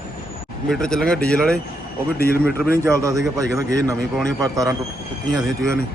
ਮੀਟਰ ਚੱਲਣਗੇ ਡੀਜ਼ਲ ਵਾਲੇ, ਉਹ ਵੀ ਡੀਜ਼ਲ ਮੀਟਰ ਵੀ ਨਹੀਂ ਚੱਲਦਾ ਸੀਗਾ, ਭਾਈ ਕਹਿੰਦਾ ਗੇ ਨਵੀਂ ਪਾਉਣੀ ਪਰ ਤਾਰਾਂ ਟੁੱਟ ਟੁੱਕੀਆਂ ਸੀ, ਚੂਹਿਆਂ ਨੇ।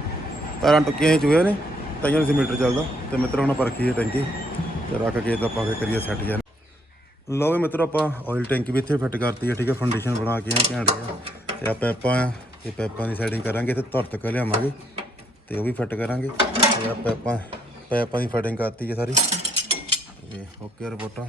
ਤਾਰਾਂ ਟੁੱਕੀਆਂ ਸੀ, ਚੂਹਿਆਂ ਨੇ ਤਾਂ ਤਾਈਆਂ ਸੀ ਮੀਟਰ ਚੱਲਦਾ। ਤੇ ਮਿੱਤਰ, ਹੁਣ ਆਪਾਂ ਰੱਖੀ ਹੈ ਟੈਂਕੀ। ਤੇ ਰੱਖ ਕੇ ਤਾਂ ਆਪਾਂ ਫੇਰ ਕਰੀਏ ਸੈੱਟ ਜਾਂ ਲਓ ਵੀ ਮਿੱਤਰੋ, ਆਪਾਂ ਆਇਲ ਟੈਂਕੀ ਵੀ ਇੱਥੇ ਫਿੱਟ ਕਰਤੀ ਹੈ ਠੀਕ ਹੈ ਫਾਊਂਡੇਸ਼ਨ ਬਣਾ ਕੇ ਆ, ਘੈਂਟ ਆ ਤੇ ਆ ਪੈਪਾਂ ਆ ਪੈਪਾਂ ਦੀ ਸੈਟਿੰਗ ਕਰਾਂਗੇ ਤੇ ਧਰ ਤੱਕ ਲਿਆਵਾਂਗੇ ਤੇ ਉਹ ਵੀ ਫਿੱਟ ਕਰਾਂਗੇ। ਤੇ ਆ ਪੈਪਾਂ ਪੈਪਾਂ ਦੀ ਫਿਟਿੰਗ ਕਰਤੀ ਹੈ ਸਾਰੀ। ਇਹ ਓਕੇ ਰਿਪੋਰਟਾਂ।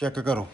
ਚੈੱਕ ਕਰੋ।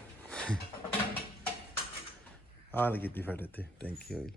ਆਹ ਕੀਤੀ ਫਿੱਟ ਇੱਥੇ। ਟੈਂਕੀ ਆਇਲ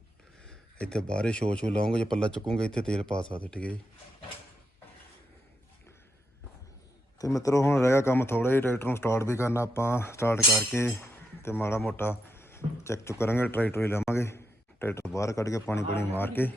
ਇੱਥੇ ਬਾਹਰੇ ਸ਼ੋ ਸ਼ੋ ਲਾਉਂਗੇ, ਜੇ ਪੱਲਾ ਚੁੱਕੂਗੇ, ਇੱਥੇ ਤੇਲ ਪਾ ਸਕਦੇ ਠੀਕ ਹੈ ਜੀ। ਤੇ ਮਿੱਤਰੋ, ਹੁਣ ਰਹਿ ਗਿਆ ਕੰਮ ਥੋੜਾ ਜਿਹਾ, ਟਰੈਕਟਰ ਨੂੰ ਸਟਾਰਟ ਵੀ ਕਰਨਾ ਆਪਾਂ ਸਟਾਰਟ ਕਰਕੇ ਤੇ ਮਾੜਾ ਮੋਟਾ ਚੈੱਕ ਚੁੱਕ ਕਰਾਂਗੇ, ਟਰੈਕਟਰ ਹੀ ਲਾਵਾਂਗੇ। ਟਰੈਕਟਰ ਬਾਹਰ ਕੱਢ ਕੇ ਪਾਣੀ ਪਾਣੀ ਮਾਰ ਕੇ।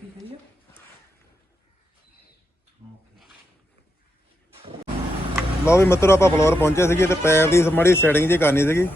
ਲਓ ਵੀ ਮਿੱਤਰੋ, ਆਪਾਂ ਫਲੋਰ ਪਹੁੰਚੇ ਸੀਗੇ ਤੇ ਪੈਪ ਦੀ ਮਾੜੀ ਸੈਟਿੰਗ ਜੀ ਕਰਨੀ ਸੀਗੀ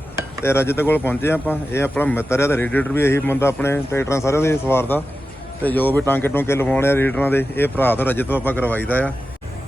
ਤੇ ਰਜਤ ਕੋਲ ਪਹੁੰਚੇ ਆਪਾਂ। ਇਹ ਆਪਣਾ ਮਿੱਤਰ ਆ ਤੇ ਰੇਡੀਏਟਰ ਵੀ ਇਹੀ ਬੰਦਾ ਆਪਣੇ ਟਰੈਕਟਰਾਂ ਸਾਰਿਆਂ ਦੇ ਸਵਾਰ ਦਾ। ਤੇ ਜੋ ਵੀ ਟਾਂਕੇ ਟੋਂਕੇ ਲਵਾਉਣੇ ਆ ਰੇਡੀਏਟਰਾਂ ਦੇ, ਇਹ ਭਰਾ ਤੋਂ ਰਜਤ ਤੋਂ ਆਪਾਂ ਕਰਵਾਈਦਾ ਆ।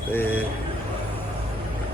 ਤੇ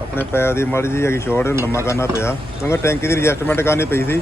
ਆਪਣੇ ਪੈਪ ਦੀ ਮਾੜੀ ਜੀ ਹੈਗੀ ਸ਼ੋਰਟ ਲੰਮਾ ਕਰਨਾ ਪਿਆ। ਕਿਉਂਕਿ ਟੈਂਕੀ ਦੀ ਐਡਜਸਟਮੈਂਟ ਕਰਨੀ ਪਈ ਸੀ।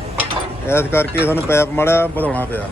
ਇਸ ਕਰਕੇ ਸਾਨੂੰ ਪੈਪ ਮਾੜਾ ਵਧਾਉਣਾ ਪਿਆ।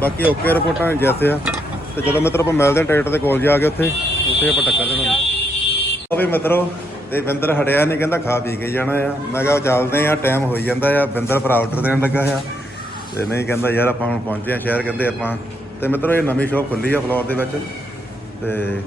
ਬਾਕੀ ਓਕੇ ਰਿਪੋਰਟਾਂ ਜੈਸੇ ਆ। ਤੇ ਜਦੋਂ ਮਿੱਤਰ ਆਪਾਂ ਮਿਲਦੇ ਹਾਂ ਟਰੈਕਟਰ ਦੇ ਕੋਲ ਜਾ ਕੇ ਉੱਥੇ ਉੱਥੇ ਆਪਾਂ ਟੱਕਰ ਦੇਣਾ ਉਹ ਵੀ ਮਿੱਤਰੋ ਤੇ ਬਿੰਦਰ ਹਟਿਆ ਨਹੀਂ ਕਹਿੰਦਾ ਖਾ ਪੀ ਕੇ ਜਾਣਾ ਆ। ਮੈਂ ਕਿਹਾ ਚੱਲਦੇ ਆ ਟਾਈਮ ਹੋਈ ਜਾਂਦਾ ਆ। ਬਿੰਦਰ ਭਰਾ ਆਰਡਰ ਦੇਣ ਲੱਗਾ ਆ। ਤੇ ਨਹੀਂ ਕਹਿੰਦਾ ਯਾਰ ਆਪਾਂ ਹੁਣ ਪਹੁੰਚੇ ਆ ਸ਼ਹਿਰ ਕਹਿੰਦੇ ਆਪਾਂ। ਤੇ ਮਿੱਤਰੋ ਇਹ ਨਵੀਂ ਸ਼ੋਪ ਖੁੱਲੀ ਆ ਫਲੋਰ ਦੇ ਵਿੱਚ। ਤੇ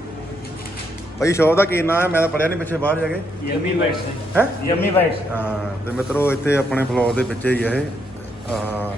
ਭਾਈ ਸ਼ੋਪ ਦਾ ਕੀ ਨਾਮ ਹੈ ਮੈਂ ਤਾਂ ਪੜਿਆ ਨਹੀਂ ਪਿੱਛੇ ਬਾਹਰ ਜਾ ਕੇ। ਯਮੀ ਬਾਈਟਸ ਹੈ? ਯਮੀ ਬਾਈਟਸ ਹਾਂ ਤੇ ਮਿੱਤਰੋ ਇੱਥੇ ਆਪਣੇ ਫਲੋਰ ਦੇ ਵਿੱਚ ਹੀ ਆ ਇਹ। ਆ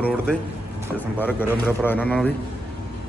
ਰੋਡ ਤੇ ਤੇ ਸੰਪਰਕ ਕਰੋ ਮੇਰਾ ਭਰਾ ਇਹਨਾਂ ਨਾਲ ਵੀ।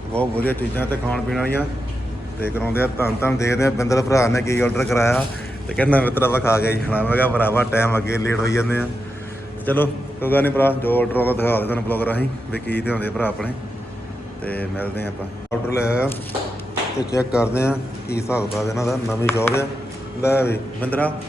ਬਹੁਤ ਵਧੀਆ ਚੀਜ਼ਾਂ ਤੇ ਖਾਣ ਪੀਣ ਵਾਲੀਆਂ। ਤੇ ਕਰਾਉਂਦੇ ਆ, ਧੰਨ ਧੰਨ ਦੇਖਦੇ ਆ, ਬਿੰਦਰ ਭਰਾ ਨੇ ਕੀ ਆਰਡਰ ਕਰਾਇਆ। ਤੇ ਕਹਿੰਦਾ ਮਿੱਤਰ ਆਪਾਂ ਖਾ ਕੇ ਹੀ ਖਾਣਾ ਮੈਂ ਕਿਹਾ ਭਰਾਵਾ ਟਾਈਮ ਅੱਗੇ ਲੇਟ ਹੋਈ ਜਾਂਦੇ ਆ। ਚਲੋ, ਕੋਈ ਗੱਲ ਨਹੀਂ ਭਰਾ, ਜੋ ਆਰਡਰ ਆਉਂਦਾ ਦਿਖਾ ਦੇ ਤੁਹਾਨੂੰ ਬਲੌਗ ਰਾਹੀਂ, ਵੀ ਕੀ ਧਿਆਉਂਦੇ ਭਰਾ ਆਪਣੇ। ਤੇ ਮਿਲਦੇ ਆ ਆਪਾਂ। ਆਰਡਰ ਲੈ ਆਇਆ ਤੇ ਚੈੱਕ ਕਰਦੇ ਆ ਕੀ ਹਿਸਾਬ ਕਿਤਾਬ ਇਹਨਾਂ ਦਾ। ਨਵੀਂ ਸ਼ੌਪ ਆ। ਲੈ ਵੀ, ਬਿੰਦਰਾ,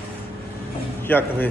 ਚੱਕ ਫੇ।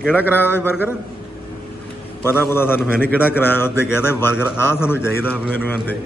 ਕਿਹੜਾ ਕਰਾਇਆ ਹੋਇਆ 버ਗਰ ਪਤਾ ਪਤਾ ਸਾਨੂੰ ਹੈ ਨਹੀਂ ਕਿਹੜਾ ਕਰਾਇਆ ਉਹਦੇ ਕਹਿੰਦਾ 버ਗਰ ਆਹ ਸਾਨੂੰ ਚਾਹੀਦਾ ਮੈਨੂੰ ਆਂਦੇ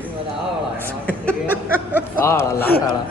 ਆਲਾ ਲਾਟਾਲਾ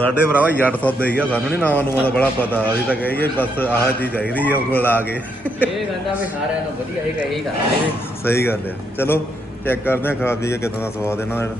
ਸਾਡੇ ਭਰਾਵਾ ਯਾਰ ਸੌਦਾ ਹੀ ਆ, ਸਾਨੂੰ ਨਹੀਂ ਨਾਵਾਂ ਨੂੰ ਬੜਾ ਪਤਾ, ਅਸੀਂ ਤਾਂ ਕਹੀਏ ਬਸ ਆਹ ਚੀਜ਼ ਚਾਹੀਦੀ ਆ ਕੋਲ ਆ ਕੇ। ਇਹ ਕਹਿੰਦਾ ਵੀ ਸਾਰਿਆਂ ਨੂੰ ਵਧੀਆ ਹੀ ਕਹੀ ਕਰਦੇ ਸਹੀ ਗੱਲ ਹੈ ਚਲੋ ਚੈੱਕ ਕਰਦੇ ਆ, ਖਾ ਪੀ ਕੇ ਕਿਦਾਂ ਦਾ ਸਵਾਦ ਇਹਨਾਂ ਦਾ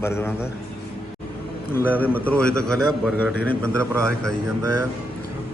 ਬਰਗਰਾਂ ਦਾ ਲੈ ਵੀ ਮਤਰੋ ਅਜੇ ਤਾਂ ਖਾ ਲਿਆ, ਬਰਗਰ ਠੀਕ ਨਹੀਂ 15 ਭਰਾ ਹੀ ਖਾਈ ਜਾਂਦਾ ਆ।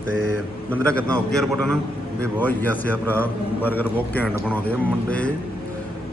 ਤੇ 15 ਕਿੰਨਾ ਓਕੇ ਰਿਪੋਰਟ ਨਾ? ਵੀ ਬਹੁਤ ਯਸ ਆ ਭਰਾ। 버ਗਰ ਬਹੁਤ ਘੈਂਟ ਬਣਾਉਂਦੇ ਆ ਮੁੰਡੇ।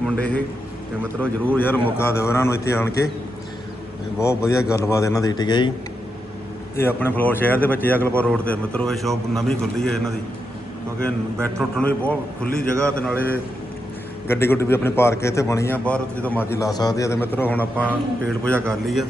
ਮੁੰਡੇ ਇਹ, ਤੇ ਮਿੱਤਰੋ ਜਰੂਰ ਯਾਰ ਮੌਕਾ ਦਿਓ ਇਹਨਾਂ ਨੂੰ ਇੱਥੇ ਆਣ ਕੇ। ਤੇ ਬਹੁਤ ਵਧੀਆ ਗੱਲਬਾਤ ਇਹਨਾਂ ਦੀ ਠੀਕ ਹੈ ਜੀ ਇਹ ਆਪਣੇ ਫਲੋਰ ਸ਼ਹਿਰ ਦੇ ਵਿੱਚ, ਅਗਲਪੁਰ ਰੋਡ ਤੇ ਆ ਮਿੱਤਰੋ ਇਹ ਸ਼ਾਪ ਨਵੀਂ ਖੁੱਲੀ ਹੈ ਇਹਨਾਂ ਦੀ। ਕਿਉਂਕਿ ਬੈਠਣ ਉੱਠਣ ਵੀ ਬਹੁਤ ਖੁੱਲੀ ਜਗ੍ਹਾ ਤੇ ਨਾਲੇ ਗੱਡੀ ਗੁੱਡੀ ਵੀ ਆਪਣੀ ਪਾਰਕ ਇੱਥੇ ਬਣੀ ਆ, ਬਾਹਰ ਜਦੋਂ ਮਰਜ਼ੀ ਲਾ ਸਕਦੇ ਆ। ਤੇ ਮਿੱਤਰੋ ਹੁਣ ਆਪਾਂ ਪੇਟ ਪੂਜਾ ਕਰ ਲਈ ਆ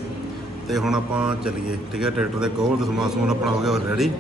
ਤੇ ਹੁਣ ਆਪਾਂ ਚੱਲੀਏ। ਠੀਕ ਹੈ, ਟਰੈਕਟਰ ਦੇ ਕੋਲ ਸਮਾਨ ਸਮੂਨ ਆਪਣਾ ਹੋ ਗਿਆ ਰੈਡੀ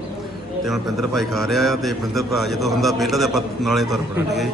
ਤੇ ਹੁਣ ਪਿੰਦਰ ਭਾਈ ਖਾ ਰਿਹਾ ਆ ਤੇ ਪਿੰਦਰ ਭਰਾ ਜਦੋਂ ਹੁੰਦਾ ਪਹਿਲਾਂ ਤੇ ਆਪਾਂ ਨਾਲੇ ਤੁਰ ਪੜਾ ਠੀਕ ਹੈ ਜੀ।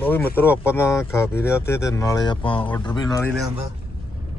ਲੋ ਵੀ ਮਿੱਤਰੋ ਆਪਾਂ ਤਾਂ ਖਾ ਪੀ ਲਿਆ ਤੇ ਤੇ ਨਾਲੇ ਆਪਾਂ ਆਰਡਰ ਵੀ ਨਾਲ ਹੀ ਲਿਆਂਦਾ।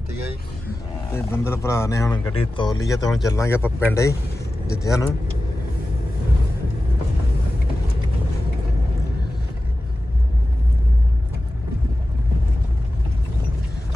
ਠੀਕ ਹੈ ਜੀ। ਤੇ ਬਿੰਦਰ ਭਰਾ ਨੇ ਹੁਣ ਗੱਡੀ ਤੋਲ ਲਈ ਹੈ ਤੇ ਹੁਣ ਚੱਲਾਂਗੇ ਆਪਾਂ ਪਿੰਡ ਹੀ ਜਿੱਜਿਆਂ ਨੂੰ।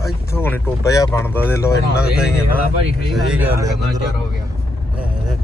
ਇੱਥੋਂ ਹੁਣੇ ਟੋਟਾ ਜਿਹਾ ਬਣਦਾ ਦੇ ਲੋ ਇੰਨਾ ਤਾਂ ਹੀ ਹੈ ਨਾ। ਸਹੀ ਗੱਲ ਹੈ ਬਿੰਦਰ ਇਹ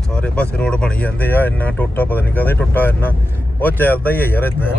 ਸਾਰੇ ਪਾਸੇ ਰੋਡ ਬਣੀ ਜਾਂਦੇ ਆ ਇੰਨਾ ਟੋਟਾ ਪਤਾ ਨਹੀਂ ਕਦੇ ਟੁੱਟਾ ਇੰਨਾ। ਉਹ ਚੱਲਦਾ ਹੀ ਹੈ ਯਾਰ ਇਦਾਂ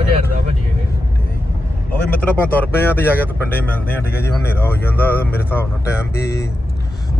ਉਹ ਵੀ ਮਿੱਤਰ ਆਪਾਂ ਤੁਰ ਪਏ ਆ ਤੇ ਜਾ ਕੇ ਤੇ ਪਿੰਡੇ ਮਿਲਦੇ ਆ ਠੀਕ ਹੈ ਜੀ ਹੁਣ ਹਨੇਰਾ ਹੋ ਜਾਂਦਾ ਮੇਰੇ ਹਿਸਾਬ ਨਾਲ ਟਾਈਮ ਵੀ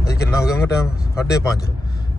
ਅਜੇ ਕਿੰਨਾ ਹੋ ਗਿਆ ਹੋਗਾ ਟਾਈਮ 5:30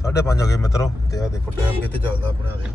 5:30 ਹੋ ਗਏ ਮਿੱਤਰੋ ਤੇ ਆ ਦੇਖੋ ਟਾਈਮ ਕਿੱਥੇ ਚੱਲਦਾ ਆਪਣੇ ਆ ਦੇ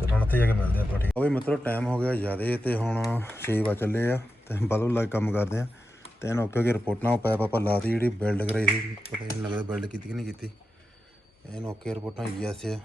ਚਲੋ ਹੁਣ ਉੱਥੇ ਜਾ ਕੇ ਮਿਲਦੇ ਆ ਆਪਾਂ ਠੀਕ। ਉਹ ਵੀ ਮਿੱਤਰੋ ਟਾਈਮ ਹੋ ਗਿਆ ਜ਼ਿਆਦੇ ਤੇ ਹੁਣ 6 ਵਜੇ ਚੱਲੇ ਆ ਤੇ ਬਲਬ ਲਾ ਕੇ ਕੰਮ ਕਰਦੇ ਆ। ਤੇ ਇਹਨਾਂ ਓਕੇ ਓਕੇ ਰਿਪੋਰਟਾਂ ਉਹ ਪੈਪ ਆਪਾਂ ਲਾਤੀ ਜਿਹੜੀ ਬਿਲਡ ਕਰਾਈ ਸੀ ਪਤਾ ਨਹੀਂ ਲੱਗਦਾ ਬਿਲਡ ਕੀਤੀ ਕਿ ਨਹੀਂ ਕੀਤੀ। ਇਹਨਾਂ ਓਕੇ ਰਿਪੋਰਟਾਂ ਯੈਸ ਆ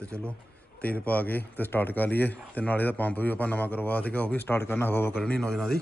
ਤੇ ਚਲੋ, ਤੇਲ ਪਾ ਕੇ ਤੇ ਸਟਾਰਟ ਕਰ ਲਈਏ। ਤੇ ਨਾਲੇ ਦਾ ਪੰਪ ਵੀ ਆਪਾਂ ਨਵਾਂ ਕਰਵਾ ਸੀਗਾ, ਉਹ ਵੀ ਸਟਾਰਟ ਕਰਨਾ ਹਵਾ ਹਵਾ ਕਰਨੀ ਨੌਜਣਾ ਦੀ।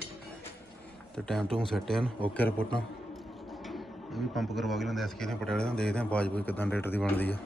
ਤੇ ਟਾਈਮ ਟੂ ਸੈੱਟ ਹਨ ਓਕੇ ਰਿਪੋਰਟਾਂ ਇਹ ਵੀ ਪੰਪ ਕਰਵਾ ਕੇ ਲੈਂਦੇ ਐਸਕੇ ਨੇ ਪਟਿਆਲੇ ਦਾ ਦੇਖਦੇ ਹਾਂ ਬਾਜ ਬੂਜ ਕਿਦਾਂ ਟਰੈਕਟਰ ਦੀ ਬਣਦੀ ਆ।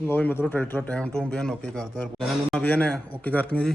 ਲੋ ਵੀ ਮਤਲਬ ਟਰੈਕਟਰ ਟਾਈਮ ਟੂ ਵੀ ਓਕੇ ਕਰਤਾ। ਇਹਨਾਂ ਨੂੰ ਵੀ ਇਹਨੇ ਓਕੇ ਕਰਤੀਆਂ ਜੀ।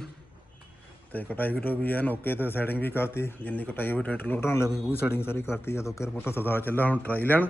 ਤੇ ਕਟਾਈ ਵੀਟੋ ਵੀ ਐਨ ਓਕੇ ਤੇ ਸੈਟਿੰਗ ਵੀ ਕਰਤੀ, ਜਿੰਨੀ ਕਟਾਈ ਹੋਈ ਟਰੈਕਟਰ ਲੋਡਰ ਨਾਲ ਲਵੇ ਉਹ ਵੀ ਸੈਟਿੰਗ ਸਾਰੀ ਕਰਤੀ ਆ ਤਾਂ ਓਕੇ ਸਰਦਾਰ ਚੱਲਾ ਹੁਣ ਟਰਾਈ ਲੈਣ।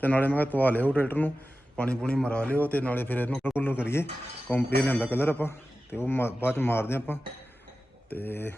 ਤੇ ਨਾਲੇ ਮੈਂ ਕਿਹਾ ਧਵਾ ਲਿਓ ਟਰੈਕਟਰ ਨੂੰ, ਪਾਣੀ ਪੂਣੀ ਮਰਾ ਲਿਓ ਤੇ ਨਾਲੇ ਫਿਰ ਇਹਨੂੰ ਕੁੱਲਰ ਕਰੀਏ ਕੰਪਨੀ ਲਿਆਂਦਾ ਕਲਰ ਆਪਾਂ, ਤੇ ਉਹ ਬਾਅਦ ਚ ਮਾਰਦੇ ਆਪਾਂ। ਤੇ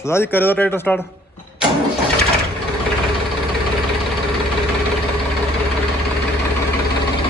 ਸਦਾ ਜੀ ਕਰਿਓ ਟਰੈਕਟਰ ਸਟਾਰਟ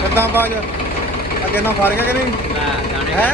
ਕਿੱਦਾਂ ਬਾਜ? ਅੱਗੇ ਨਾ ਫਾਰ ਗਿਆ ਕਿ ਨਹੀਂ? ਹੈ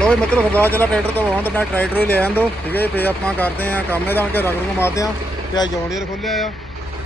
ਲੋ ਵੀ ਮਤਲਬ ਸਰਦਾਰ ਚਲਾ ਟਰੈਕਟਰ ਤੋਂ ਆਉਣ ਤੇ ਟਰੈਕਟਰ ਹੀ ਲੈ ਆਂਦੋ, ਠੀਕ ਹੈ ਜੀ ਫੇ ਆਪਾਂ ਕਰਦੇ ਆਂ ਕੰਮ ਇਹਦਾ ਹੁਣ ਕੇ ਰਗੜ ਨੂੰ ਮਾਰਦੇ ਆਂ ਤੇ ਆ ਜੌਂਡੀਅਰ ਖੋਲਿਆ ਆ,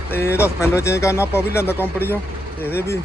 ਤੇ ਇਹਦਾ ਸਪੈਂਡਰ ਚੇਂਜ ਕਰਨਾ, ਆਪਾਂ ਵੀ ਲੈਂਦਾ ਕੰਪਨੀ ਚੋਂ, ਇਹਦੇ ਵੀ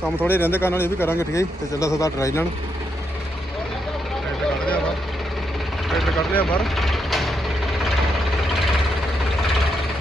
ਕੰਮ ਥੋੜੇ ਰਹਿੰਦੇ, ਕਰਨ ਵਾਲੇ ਇਹ ਵੀ ਕਰਾਂਗੇ, ਠੀਕ ਹੈ ਜੀ, ਤੇ ਚੱਲਾ ਸਰਦਾਰ ਟਰਾਈ ਲੈਣ। ਟਰੈਕਟਰ ਕੱਢ ਲਿਆ ਬਾਹਰ। ਟਰੈਕਟਰ ਕੱਢ ਲਿਆ ਬਾਹਰ।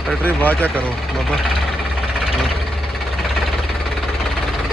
ਟਰੈਕਟਰ ਦੀ ਆਵਾਜ਼ ਚੈੱਕ ਕਰੋ, ਬਾਬਾ।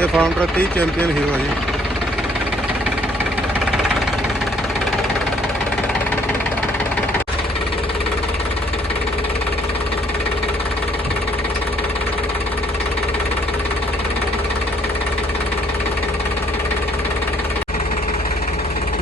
ਇਹ ਫਾਊਂਡਰ 30 ਚੈਂਪੀਅਨ ਹੀਰੋ ਹੈ ਜੀ।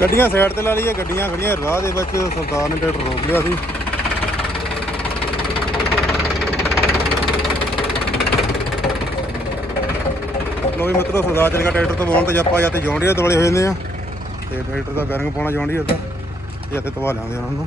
ਗੱਡੀਆਂ ਸਾਈਡ ਤੇ ਲਾ ਲਈਏ, ਗੱਡੀਆਂ ਖੜੀਆਂ, ਰਾਹ ਦੇ ਵਿੱਚ ਸਰਦਾਰ ਨੇ ਟਰੈਕਟਰ ਰੋਕ ਲਿਆ ਸੀ। ਲੋ ਵੀ ਮਿੱਤਰੋ, ਸਰਦਾਰ ਚਲ ਗਿਆ ਟਰੈਕਟਰ ਤੋਂ ਵਾਉਣ ਤੇ ਆਪਾਂ ਜਾਂ ਤੇ ਜੌਂਡੀਅਰ ਦੁਆਲੇ ਹੋ ਜਾਂਦੇ ਆ, ਤੇ ਟਰੈਕਟਰ ਦਾ ਬੈਰਿੰਗ ਪਾਉਣਾ ਜੌਂਡੀਅਰ ਦਾ, ਤੇ ਇੱਥੇ ਲਿਆਉਂਦੇ ਉਹਨਾਂ ਨੂੰ।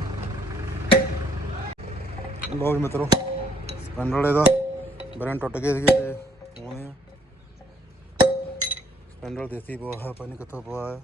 ਲੋ ਵੀ ਮਿੱਤਰੋ ਸਪੈਂਡਰ ਵਾਲੇ ਦਾ ਬੈਰਿੰਗ ਟੁੱਟ ਗਏ ਸੀਗੇ ਤੇ ਪਾਉਣੇ ਆ। ਸਪੈਂਡਰ ਦੇਸੀ ਪਵਾ ਆਪਾਂ ਨੇ ਕਿੱਥੋਂ ਪਵਾਇਆ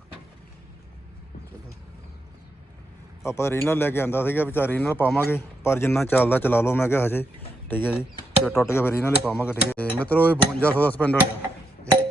ਆਪਾਂ ਰੀਨਲ ਲੈ ਕੇ ਆਂਦਾ ਸੀਗਾ ਵਿਚਾਰ ਰੀਨਲ ਪਾਵਾਂਗੇ, ਪਰ ਜਿੰਨਾ ਚੱਲਦਾ ਚਲਾ ਲਓ, ਮੈਂ ਕਿਹਾ ਹਜੇ, ਠੀਕ ਹੈ ਜੀ। ਜੇ ਟੁੱਟ ਗਿਆ ਫਿਰ ਰੀਨਲ ਹੀ ਪਾਵਾਂਗੇ, ਠੀਕ ਹੈ। ਤੇ ਮਿੱਤਰੋ, ਇਹ 5200 ਦਾ ਸਪੈਂਡਰ ਆ।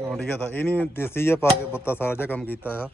ਇਹ ਕੌਂਡੀਆ ਦਾ ਇਹ ਨਹੀਂ ਦੇਸੀ ਜਿਹਾ ਪਾ ਕੇ ਬੁੱਤਾ ਸਾਰਾ ਜਿਹਾ ਕੰਮ ਕੀਤਾ ਆ।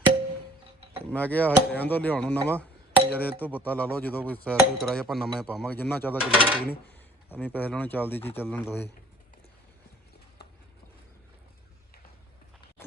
ਮੈਂ ਕਿਹਾ ਹਜੇ ਰਹਿਣ ਦੋ, ਲਿਆਉਣ ਨੂੰ ਨਵਾਂ। ਤੇ ਤੋਂ ਬੁੱਤਾ ਲਾ ਲਓ, ਜਦੋਂ ਕੋਈ ਸੈਰ ਕੋਈ ਕਰਾਈ ਆਪਾਂ ਨਵਾਂ ਹੀ ਪਾਵਾਂਗੇ। ਜਿੰਨਾ ਚੱਲਦਾ ਚਲਾ ਠੀਕ ਨਹੀਂ ਐਵੇਂ ਪੈਸੇ ਲਾਉਣੇ ਚੱਲਦੀ ਚੀਜ਼ ਚੱਲਣ ਦੋ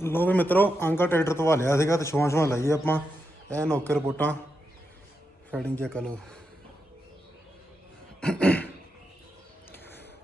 ਲੋ ਵੀ ਮਿੱਤਰੋ ਅੰਕਲ ਟਰੈਕਟਰ ਧਵਾ ਲਿਆ ਸੀਗਾ ਤੇ ਛੁਆਂ ਛੁਆਂ ਲਾਈਏ ਆਪਾਂ। ਇਹ ਨੌਕਰ ਰਿਪੋਰਟਾਂ। ਫੈਡਿੰਗ ਚੈੱਕ ਕਰ ਲਓ।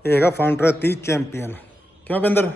ਇਹ ਹੈਗਾ ਫਾਊਂਡਰ 30 ਚੈਂਪੀਅਨ ਕਿਉਂ ਬਿੰਦਰ?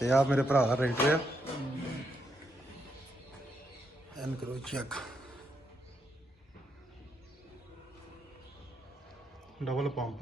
ਤੇ ਆ ਮੇਰੇ ਭਰਾ ਦਾ ਟਰੈਕਟਰ ਆ। ਐਨ ਕਰੋ ਚੈੱਕ ਡਬਲ ਪੰਪ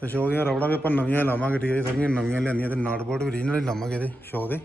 ਤੇ ਸ਼ੋਅ ਦੀਆਂ ਰਬੜਾਂ ਵੀ ਆਪਾਂ ਨਵੀਆਂ ਹੀ ਲਾਵਾਂਗੇ ਠੀਕ ਹੈ ਜੀ, ਸਾਰੀਆਂ ਨਵੀਆਂ ਲਿਆਂਦੀਆਂ ਤੇ ਨਾਟ ਬੋਲਟ ਵੀ ਰੀਜਨਲ ਹੀ ਲਾਵਾਂਗੇ ਇਹਦੇ ਸ਼ੋਅ ਦੇ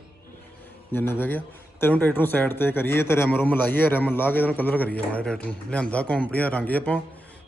ਜਿੰਨੇ ਵੀ ਹੈਗੇ ਆ। ਤੇ ਉਹਨੂੰ ਟਰੈਕਟਰ ਨੂੰ ਸਾਈਡ ਤੇ ਕਰੀਏ ਤੇ ਰੈਮ ਰੁਮ ਲਾਈਏ ਰੈਮ ਲਾ ਕੇ ਇਹਨੂੰ ਕਲਰ ਕਰੀਏ ਆਪਣਾ ਟਰੈਕਟਰ ਨੂੰ। ਲਿਆਂਦਾ ਕੰਪਨੀ ਦਾ ਰੰਗ ਹੀ ਆਪਾਂ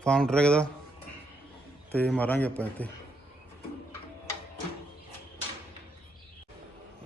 ਫਾਰਮ ਟਰੈਕ ਦਾ। ਤੇ ਮਾਰਾਂਗੇ ਆਪਾਂ ਇੱਥੇ।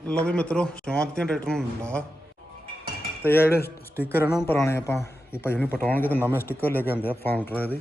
ਲਓ ਵੀ ਮਿੱਤਰੋ ਚੌਂਕ ਦੀਆਂ ਟਰੈਕਟਰ ਨੂੰ ਲਾ। ਤੇ ਇਹ ਜਿਹੜੇ ਸਟicker ਆ ਨਾ ਪੁਰਾਣੇ ਆਪਾਂ, ਇਹ ਭਾਈ ਨੂੰ ਪਟਾਉਣਗੇ ਤੇ ਨਵੇਂ ਸਟicker ਲੈ ਕੇ ਆਂਦੇ ਆ ਫਾਰਮ ਟਰੈਕ ਦੇ।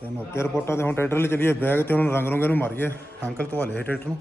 ਤੇ ਨੋਕੇ ਰਿਪੋਰਟਾਂ ਤੇ ਹੁਣ ਟਰੈਕਟਰ ਲਈ ਚੱਲੀਏ ਬੈਗ ਤੇ ਹੁਣ ਰੰਗ ਰੁੰਗ ਨੂੰ ਮਾਰੀਏ। ਅੰਕਲ ਧਵਾ ਲਿਆ ਟਰੈਕਟਰ ਨੂੰ।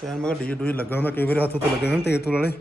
ਤੇ ਮੈਂ ਕਿਹਾ ਡੀ ਡੂਜੀ ਲੱਗਾ ਹੁੰਦਾ, ਕਈ ਵਾਰੀ ਹੱਥ ਉੱਤੇ ਲੱਗੇ ਹੁੰਦੇ ਤੇਲ ਤੂਲ ਵਾਲੇ।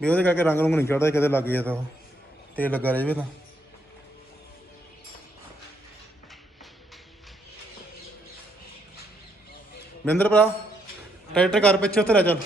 ਵੀ ਉਹਦੇ ਕਰਕੇ ਰੰਗ ਰੁੰਗ ਨਹੀਂ ਚੜਦਾ, ਕਿਤੇ ਲੱਗ ਗਿਆ ਤਾਂ ਉਹ। ਤੇਲ ਲੱਗਾ ਰਹੇ ਤਾਂ। ਮਹਿੰਦਰ ਭਰਾ, ਟਰੈਕਟਰ ਕਰ ਪਿੱਛੇ ਉੱਥੇ ਰਹਿ ਚੱਲ।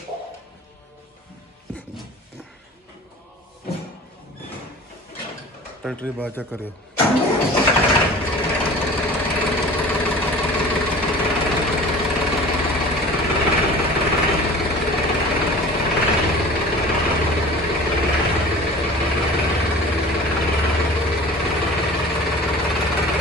ਟਰੈਕਟਰ ਦੀ ਬਾਅਦ ਚੈੱਕ ਕਰਿਓ।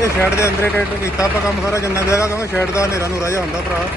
ਇਹ ਸ਼ੈਡ ਦੇ ਅੰਦਰ ਟਰੈਕਟਰ ਕੀਤਾ, ਆਪਾਂ ਕੰਮ ਸਾਰਾ ਜਿੰਨਾ ਵੀ ਹੈਗਾ, ਕਿਉਂਕਿ ਸ਼ੈਡ ਦਾ ਹਨੇਰਾ ਨੂਰਾ ਜਿਹਾ ਹੁੰਦਾ ਭਰਾ।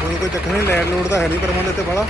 ਕੋਈ ਕੋਈ ਚੱਕਰ ਨਹੀਂ ਲੈਟ ਲੋਡ ਦਾ ਹੈ ਨਹੀਂ ਪ੍ਰਬੰਧ ਤੇ ਬੜਾ।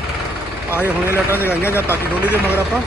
ਆਹੇ ਹੁਣੇ ਲਾਈਟਾਂ ਜਗਾਈਆਂ ਜਾਂ ਤਾਕੀ ਡੋਲੀ ਦੇ ਮਗਰ ਆਪਾਂ।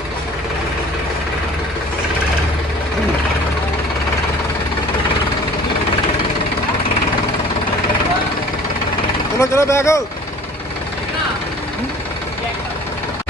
ਚਲੋ ਚਲੋ, ਬੈਗ।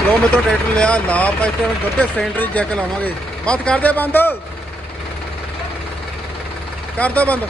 ਲੋ ਮਿੱਤਰੋ, ਟਰੈਕਟਰ ਲਿਆ, ਲਾ ਆਪਾਂ ਇੱਥੇ ਹੁਣ ਗੱਬੇ ਸੈਂਟਰ ਜੈਕ ਲਾਵਾਂਗੇ। ਬਸ ਕਰ ਦੇ ਬੰਦ। ਕਰ ਦੋ ਬੰਦ।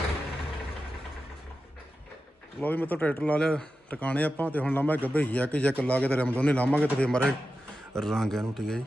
ਲੋ ਵੀ ਮਿੱਤਰੋ, ਟਰੈਕਟਰ ਲਾ ਲਿਆ, ਟਿਕਾਣੇ ਆਪਾਂ ਤੇ ਹੁਣ ਲਾਵਾਂਗੇ ਗੱਬੇ ਜੈਕ ਜੈਕ ਲਾ ਕੇ ਤੇ ਰਮ ਦੋਨੇ ਲਾਵਾਂਗੇ ਤੇ ਫਿਰ ਮਾਰੇ ਰੰਗ ਇਹਨੂੰ, ਠੀਕ ਹੈ ਜੀ।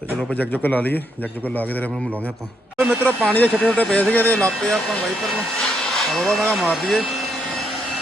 ਤੇ ਚਲੋ ਆਪਾਂ ਜੱਗ ਜੁੱਕ ਲਾ ਲਈਏ, ਜੱਗ ਜੁੱਕ ਲਾ ਕੇ ਤੇ ਰਮ ਨੂੰ ਲਾਉਂਦੇ ਆਪਾਂ। ਤੇ ਮਿੱਤਰੋ, ਪਾਣੀ ਦੇ ਛੋਟੇ ਛੋਟੇ ਪਏ ਸੀਗੇ ਤੇ ਲਾਪੇ ਆਪਾਂ ਵਾਈਪਰ ਨੂੰ ਹਵਾ ਮੈਂ ਮਾਰ ਦਈਏ।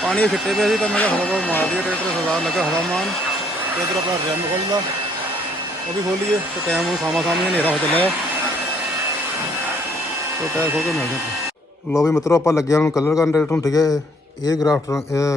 ਪਾਣੀ ਫਿੱਟੇ ਛਿੱਟੇ ਪਏ ਸੀ ਤਾਂ ਮੈਂ ਕਿਹਾ ਹਵਾ ਹਵਾ ਮਾਰ ਟਰੈਕਟਰ ਸਰਦਾਰ ਲੱਗਾ ਹਵਾਮਾਨ ਤੇ ਇਧਰ ਆਪਣਾ ਰਿਮ ਖੋਲਦਾ ਉਹ ਵੀ ਖੋਲੀਏ ਤੇ ਟਾਈਮ ਨੂੰ ਸਾਮਾ ਸਾਹਮਣੇ ਹਨੇਰਾ ਹੋ ਚੱਲਿਆ। ਤੇ ਟਾਇਰ ਖੋਲ ਕੇ ਮਿਲਦੇ ਲੋ ਵੀ ਮਿੱਤਰੋ, ਆਪਾਂ ਲੱਗਿਆ ਹੁਣ ਕਲਰ ਕਰਨ ਟਰੈਕਟਰ ਨੂੰ, ਠੀਕ ਹੈ? ਇਹ ਗ੍ਰਾਫਟ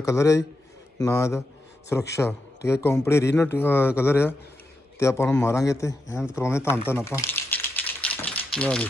ਕਲਰ ਹੈ ਜੀ, ਨਾ ਇਹਦਾ। ਸੁਰੱਖਿਆ, ਠੀਕ ਹੈ? ਕੰਪਨੀ ਰੀਨਲ ਕਲਰ ਆ। ਤੇ ਆਪਾਂ ਨੂੰ ਮਾਰਾਂਗੇ ਤੇ ਐਨ ਕਰਾਉਂਦੇ, ਧੰਨ ਧੰਨ ਆਪਾਂ। ਲਓ ਜੀ।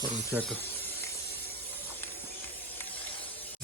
ਕਰੋ ਚੈੱਕ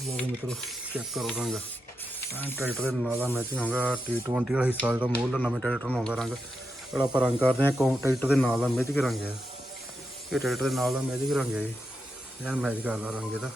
ਲਓ ਵੀ ਮਿੱਤਰੋ ਚੈੱਕ ਕਰੋ ਰੰਗ। ਐਂ ਟਰੈਕਟਰ ਦੇ ਨਾਲ ਦਾ ਮੈਚਿੰਗ ਹੋਗਾ T20 ਵਾਲਾ ਹਿੱਸਾ ਜਿਹੜਾ ਮੋਲ ਨਵੇਂ ਟਰੈਕਟਰ ਨੂੰ ਆਉਂਦਾ ਰੰਗ। ਜਿਹੜਾ ਆਪਾਂ ਰੰਗ ਕਰਦੇ ਹਾਂ, ਕੌਮ ਟਰੈਕਟਰ ਦੇ ਨਾਲ ਦਾ ਮੈਚਿੰਗ ਰੰਗ ਹੈ। ਇਹ ਟਰੈਕਟਰ ਦੇ ਨਾਲ ਦਾ ਮੈਚਿੰਗ ਰੰਗ ਹੈ ਜੀ। ਐਨ ਮੈਚ ਕਰਦਾ ਰੰਗ ਇਹਦਾ।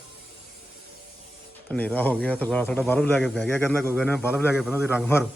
ਹਨੇਰਾ ਹੋ ਗਿਆ, ਤਾਂ ਸਾਡਾ ਬਲਬ ਲੈ ਕੇ ਬਹਿ ਗਿਆ, ਕਹਿੰਦਾ ਕੋਈ ਕਹਿੰਦਾ ਬਲਬ ਲੈ ਕੇ ਪਹਿਲਾਂ ਤੁਸੀਂ ਰੰਗ ਮਾਰੋ।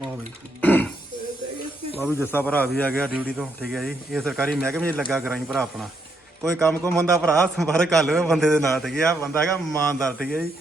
ਆਹ ਬਈ ਆ ਵੀ ਜੱਸਾ ਭਰਾ ਵੀ ਆ ਗਿਆ ਡਿਊਟੀ ਤੋਂ, ਠੀਕ ਹੈ ਜੀ। ਇਹ ਸਰਕਾਰੀ ਮਹਿਕਮੇ 'ਚ ਲੱਗਾ ਗਰਾਈ ਭਰਾ ਆਪਣਾ। ਕੋਈ ਕੰਮ ਕੁਮ ਹੁੰਦਾ ਭਰਾ ਸੰਪਰਕ ਕਰ ਲਿਓ ਬੰਦੇ ਦੇ ਨਾਲ ਠੀਕ ਆ ਬੰਦਾ ਹੈਗਾ ਇਮਾਨਦਾਰ ਠੀਕ ਹੈ ਜੀ।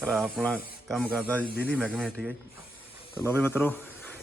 ਭਰਾ ਆਪਣਾ ਕੰਮ ਕਰਦਾ ਜੀ ਬਿਜਲੀ ਮਹਿਕਮੇ ਠੀਕ ਹੈ ਜੀ। ਚਲੋ ਵੀ ਮਿੱਤਰੋ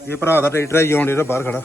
ਇਹ ਭਰਾ ਦਾ ਟਰੈਕਟਰ ਹੈ ਜੌਨ ਜਿਹੜਾ ਬਾਹਰ ਖੜਾ।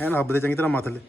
ਐਨ ਹੱਬ ਦੇ ਚੰਗੀ ਤਰ੍ਹਾਂ ਮੱਥ ਲੈ।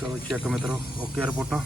ਕਰੋ ਚੈੱਕ ਮਿੱਤਰੋ ਓਕੇ ਰਿਪੋਰਟਾਂ।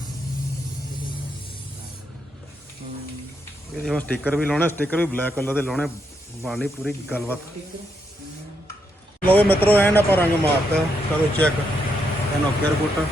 ਇਹਦੇ ਸਟicker ਵੀ ਲਾਉਣੇ ਸਟicker ਵੀ ਬਲੈਕ ਕਲਰ ਦੇ ਲਾਉਣੇ। ਬਾਣੀ ਪੂਰੀ ਗੱਲਬਾਤ। ਲਓ ਵੀ ਮਿੱਤਰੋ, ਐਨ ਆਪਾਂ ਰੰਗ ਮਾਰਤਾ। ਕਰੋ ਚੈੱਕ ਐਨ ਓਕੇ ਰਿਪੋਰਟਾਂ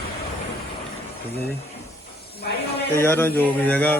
ਠੀਕ ਹੈ ਜੀ। ਤੇ ਯਾਰ, ਜੋ ਵੀ ਹੈਗਾ,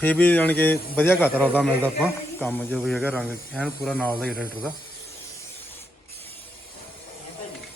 ਫੇਰ ਵੀ ਜਾਣ ਕੇ ਵਧੀਆ ਘਾਤਰ ਆਉਂਦਾ ਮਿਲਦਾ ਆਪਾਂ। ਕੰਮ ਜੋ ਵੀ ਹੈਗਾ, ਰੰਗ ਐਨ ਪੂਰਾ ਨਾਲ ਦਾ ਹੀ ਟਰੈਕਟਰ ਦਾ।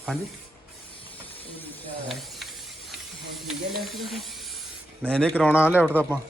ਹਾਂਜੀ? ਨਹੀਂ ਨਹੀਂ, ਕਰਾਉਣਾ ਲੈ ਉੱਠਦਾ ਆਪਾਂ।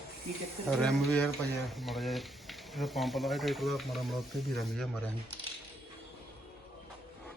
ਰਿਮ ਵੀ ਯਾਰ ਭਾਈ ਮੜਾ ਜਾ ਇਹ ਪੰਪ ਲਾਇਆ ਟਰੈਕਟਰ ਦਾ ਮਾੜਾ ਮਾੜਾ ਉੱਤੇ ਵੀ ਰਿਮ ਜਿਹਾ ਮਾਰਿਆ ਸੀ।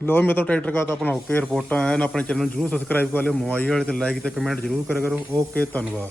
ਲੋ ਮੇਰੇ ਤੋਂ ਟਰੈਕਟਰ ਦਾ ਤਾਂ ਆਪਣਾ ਓਕੇ ਰਿਪੋਰਟਾਂ ਐਨ ਆਪਣੇ ਚੈਨਲ ਨੂੰ ਜਰੂਰ ਸਬਸਕ੍ਰਾਈਬ ਕਰ ਲਿਓ। ਮੋਬਾਈਲ ਵਾਲੇ ਤੇ ਲਾਈਕ ਤੇ ਕਮੈਂਟ ਜਰੂਰ ਕਰਿਆ ਕਰੋ। ਓਕੇ, ਧੰਨਵਾਦ।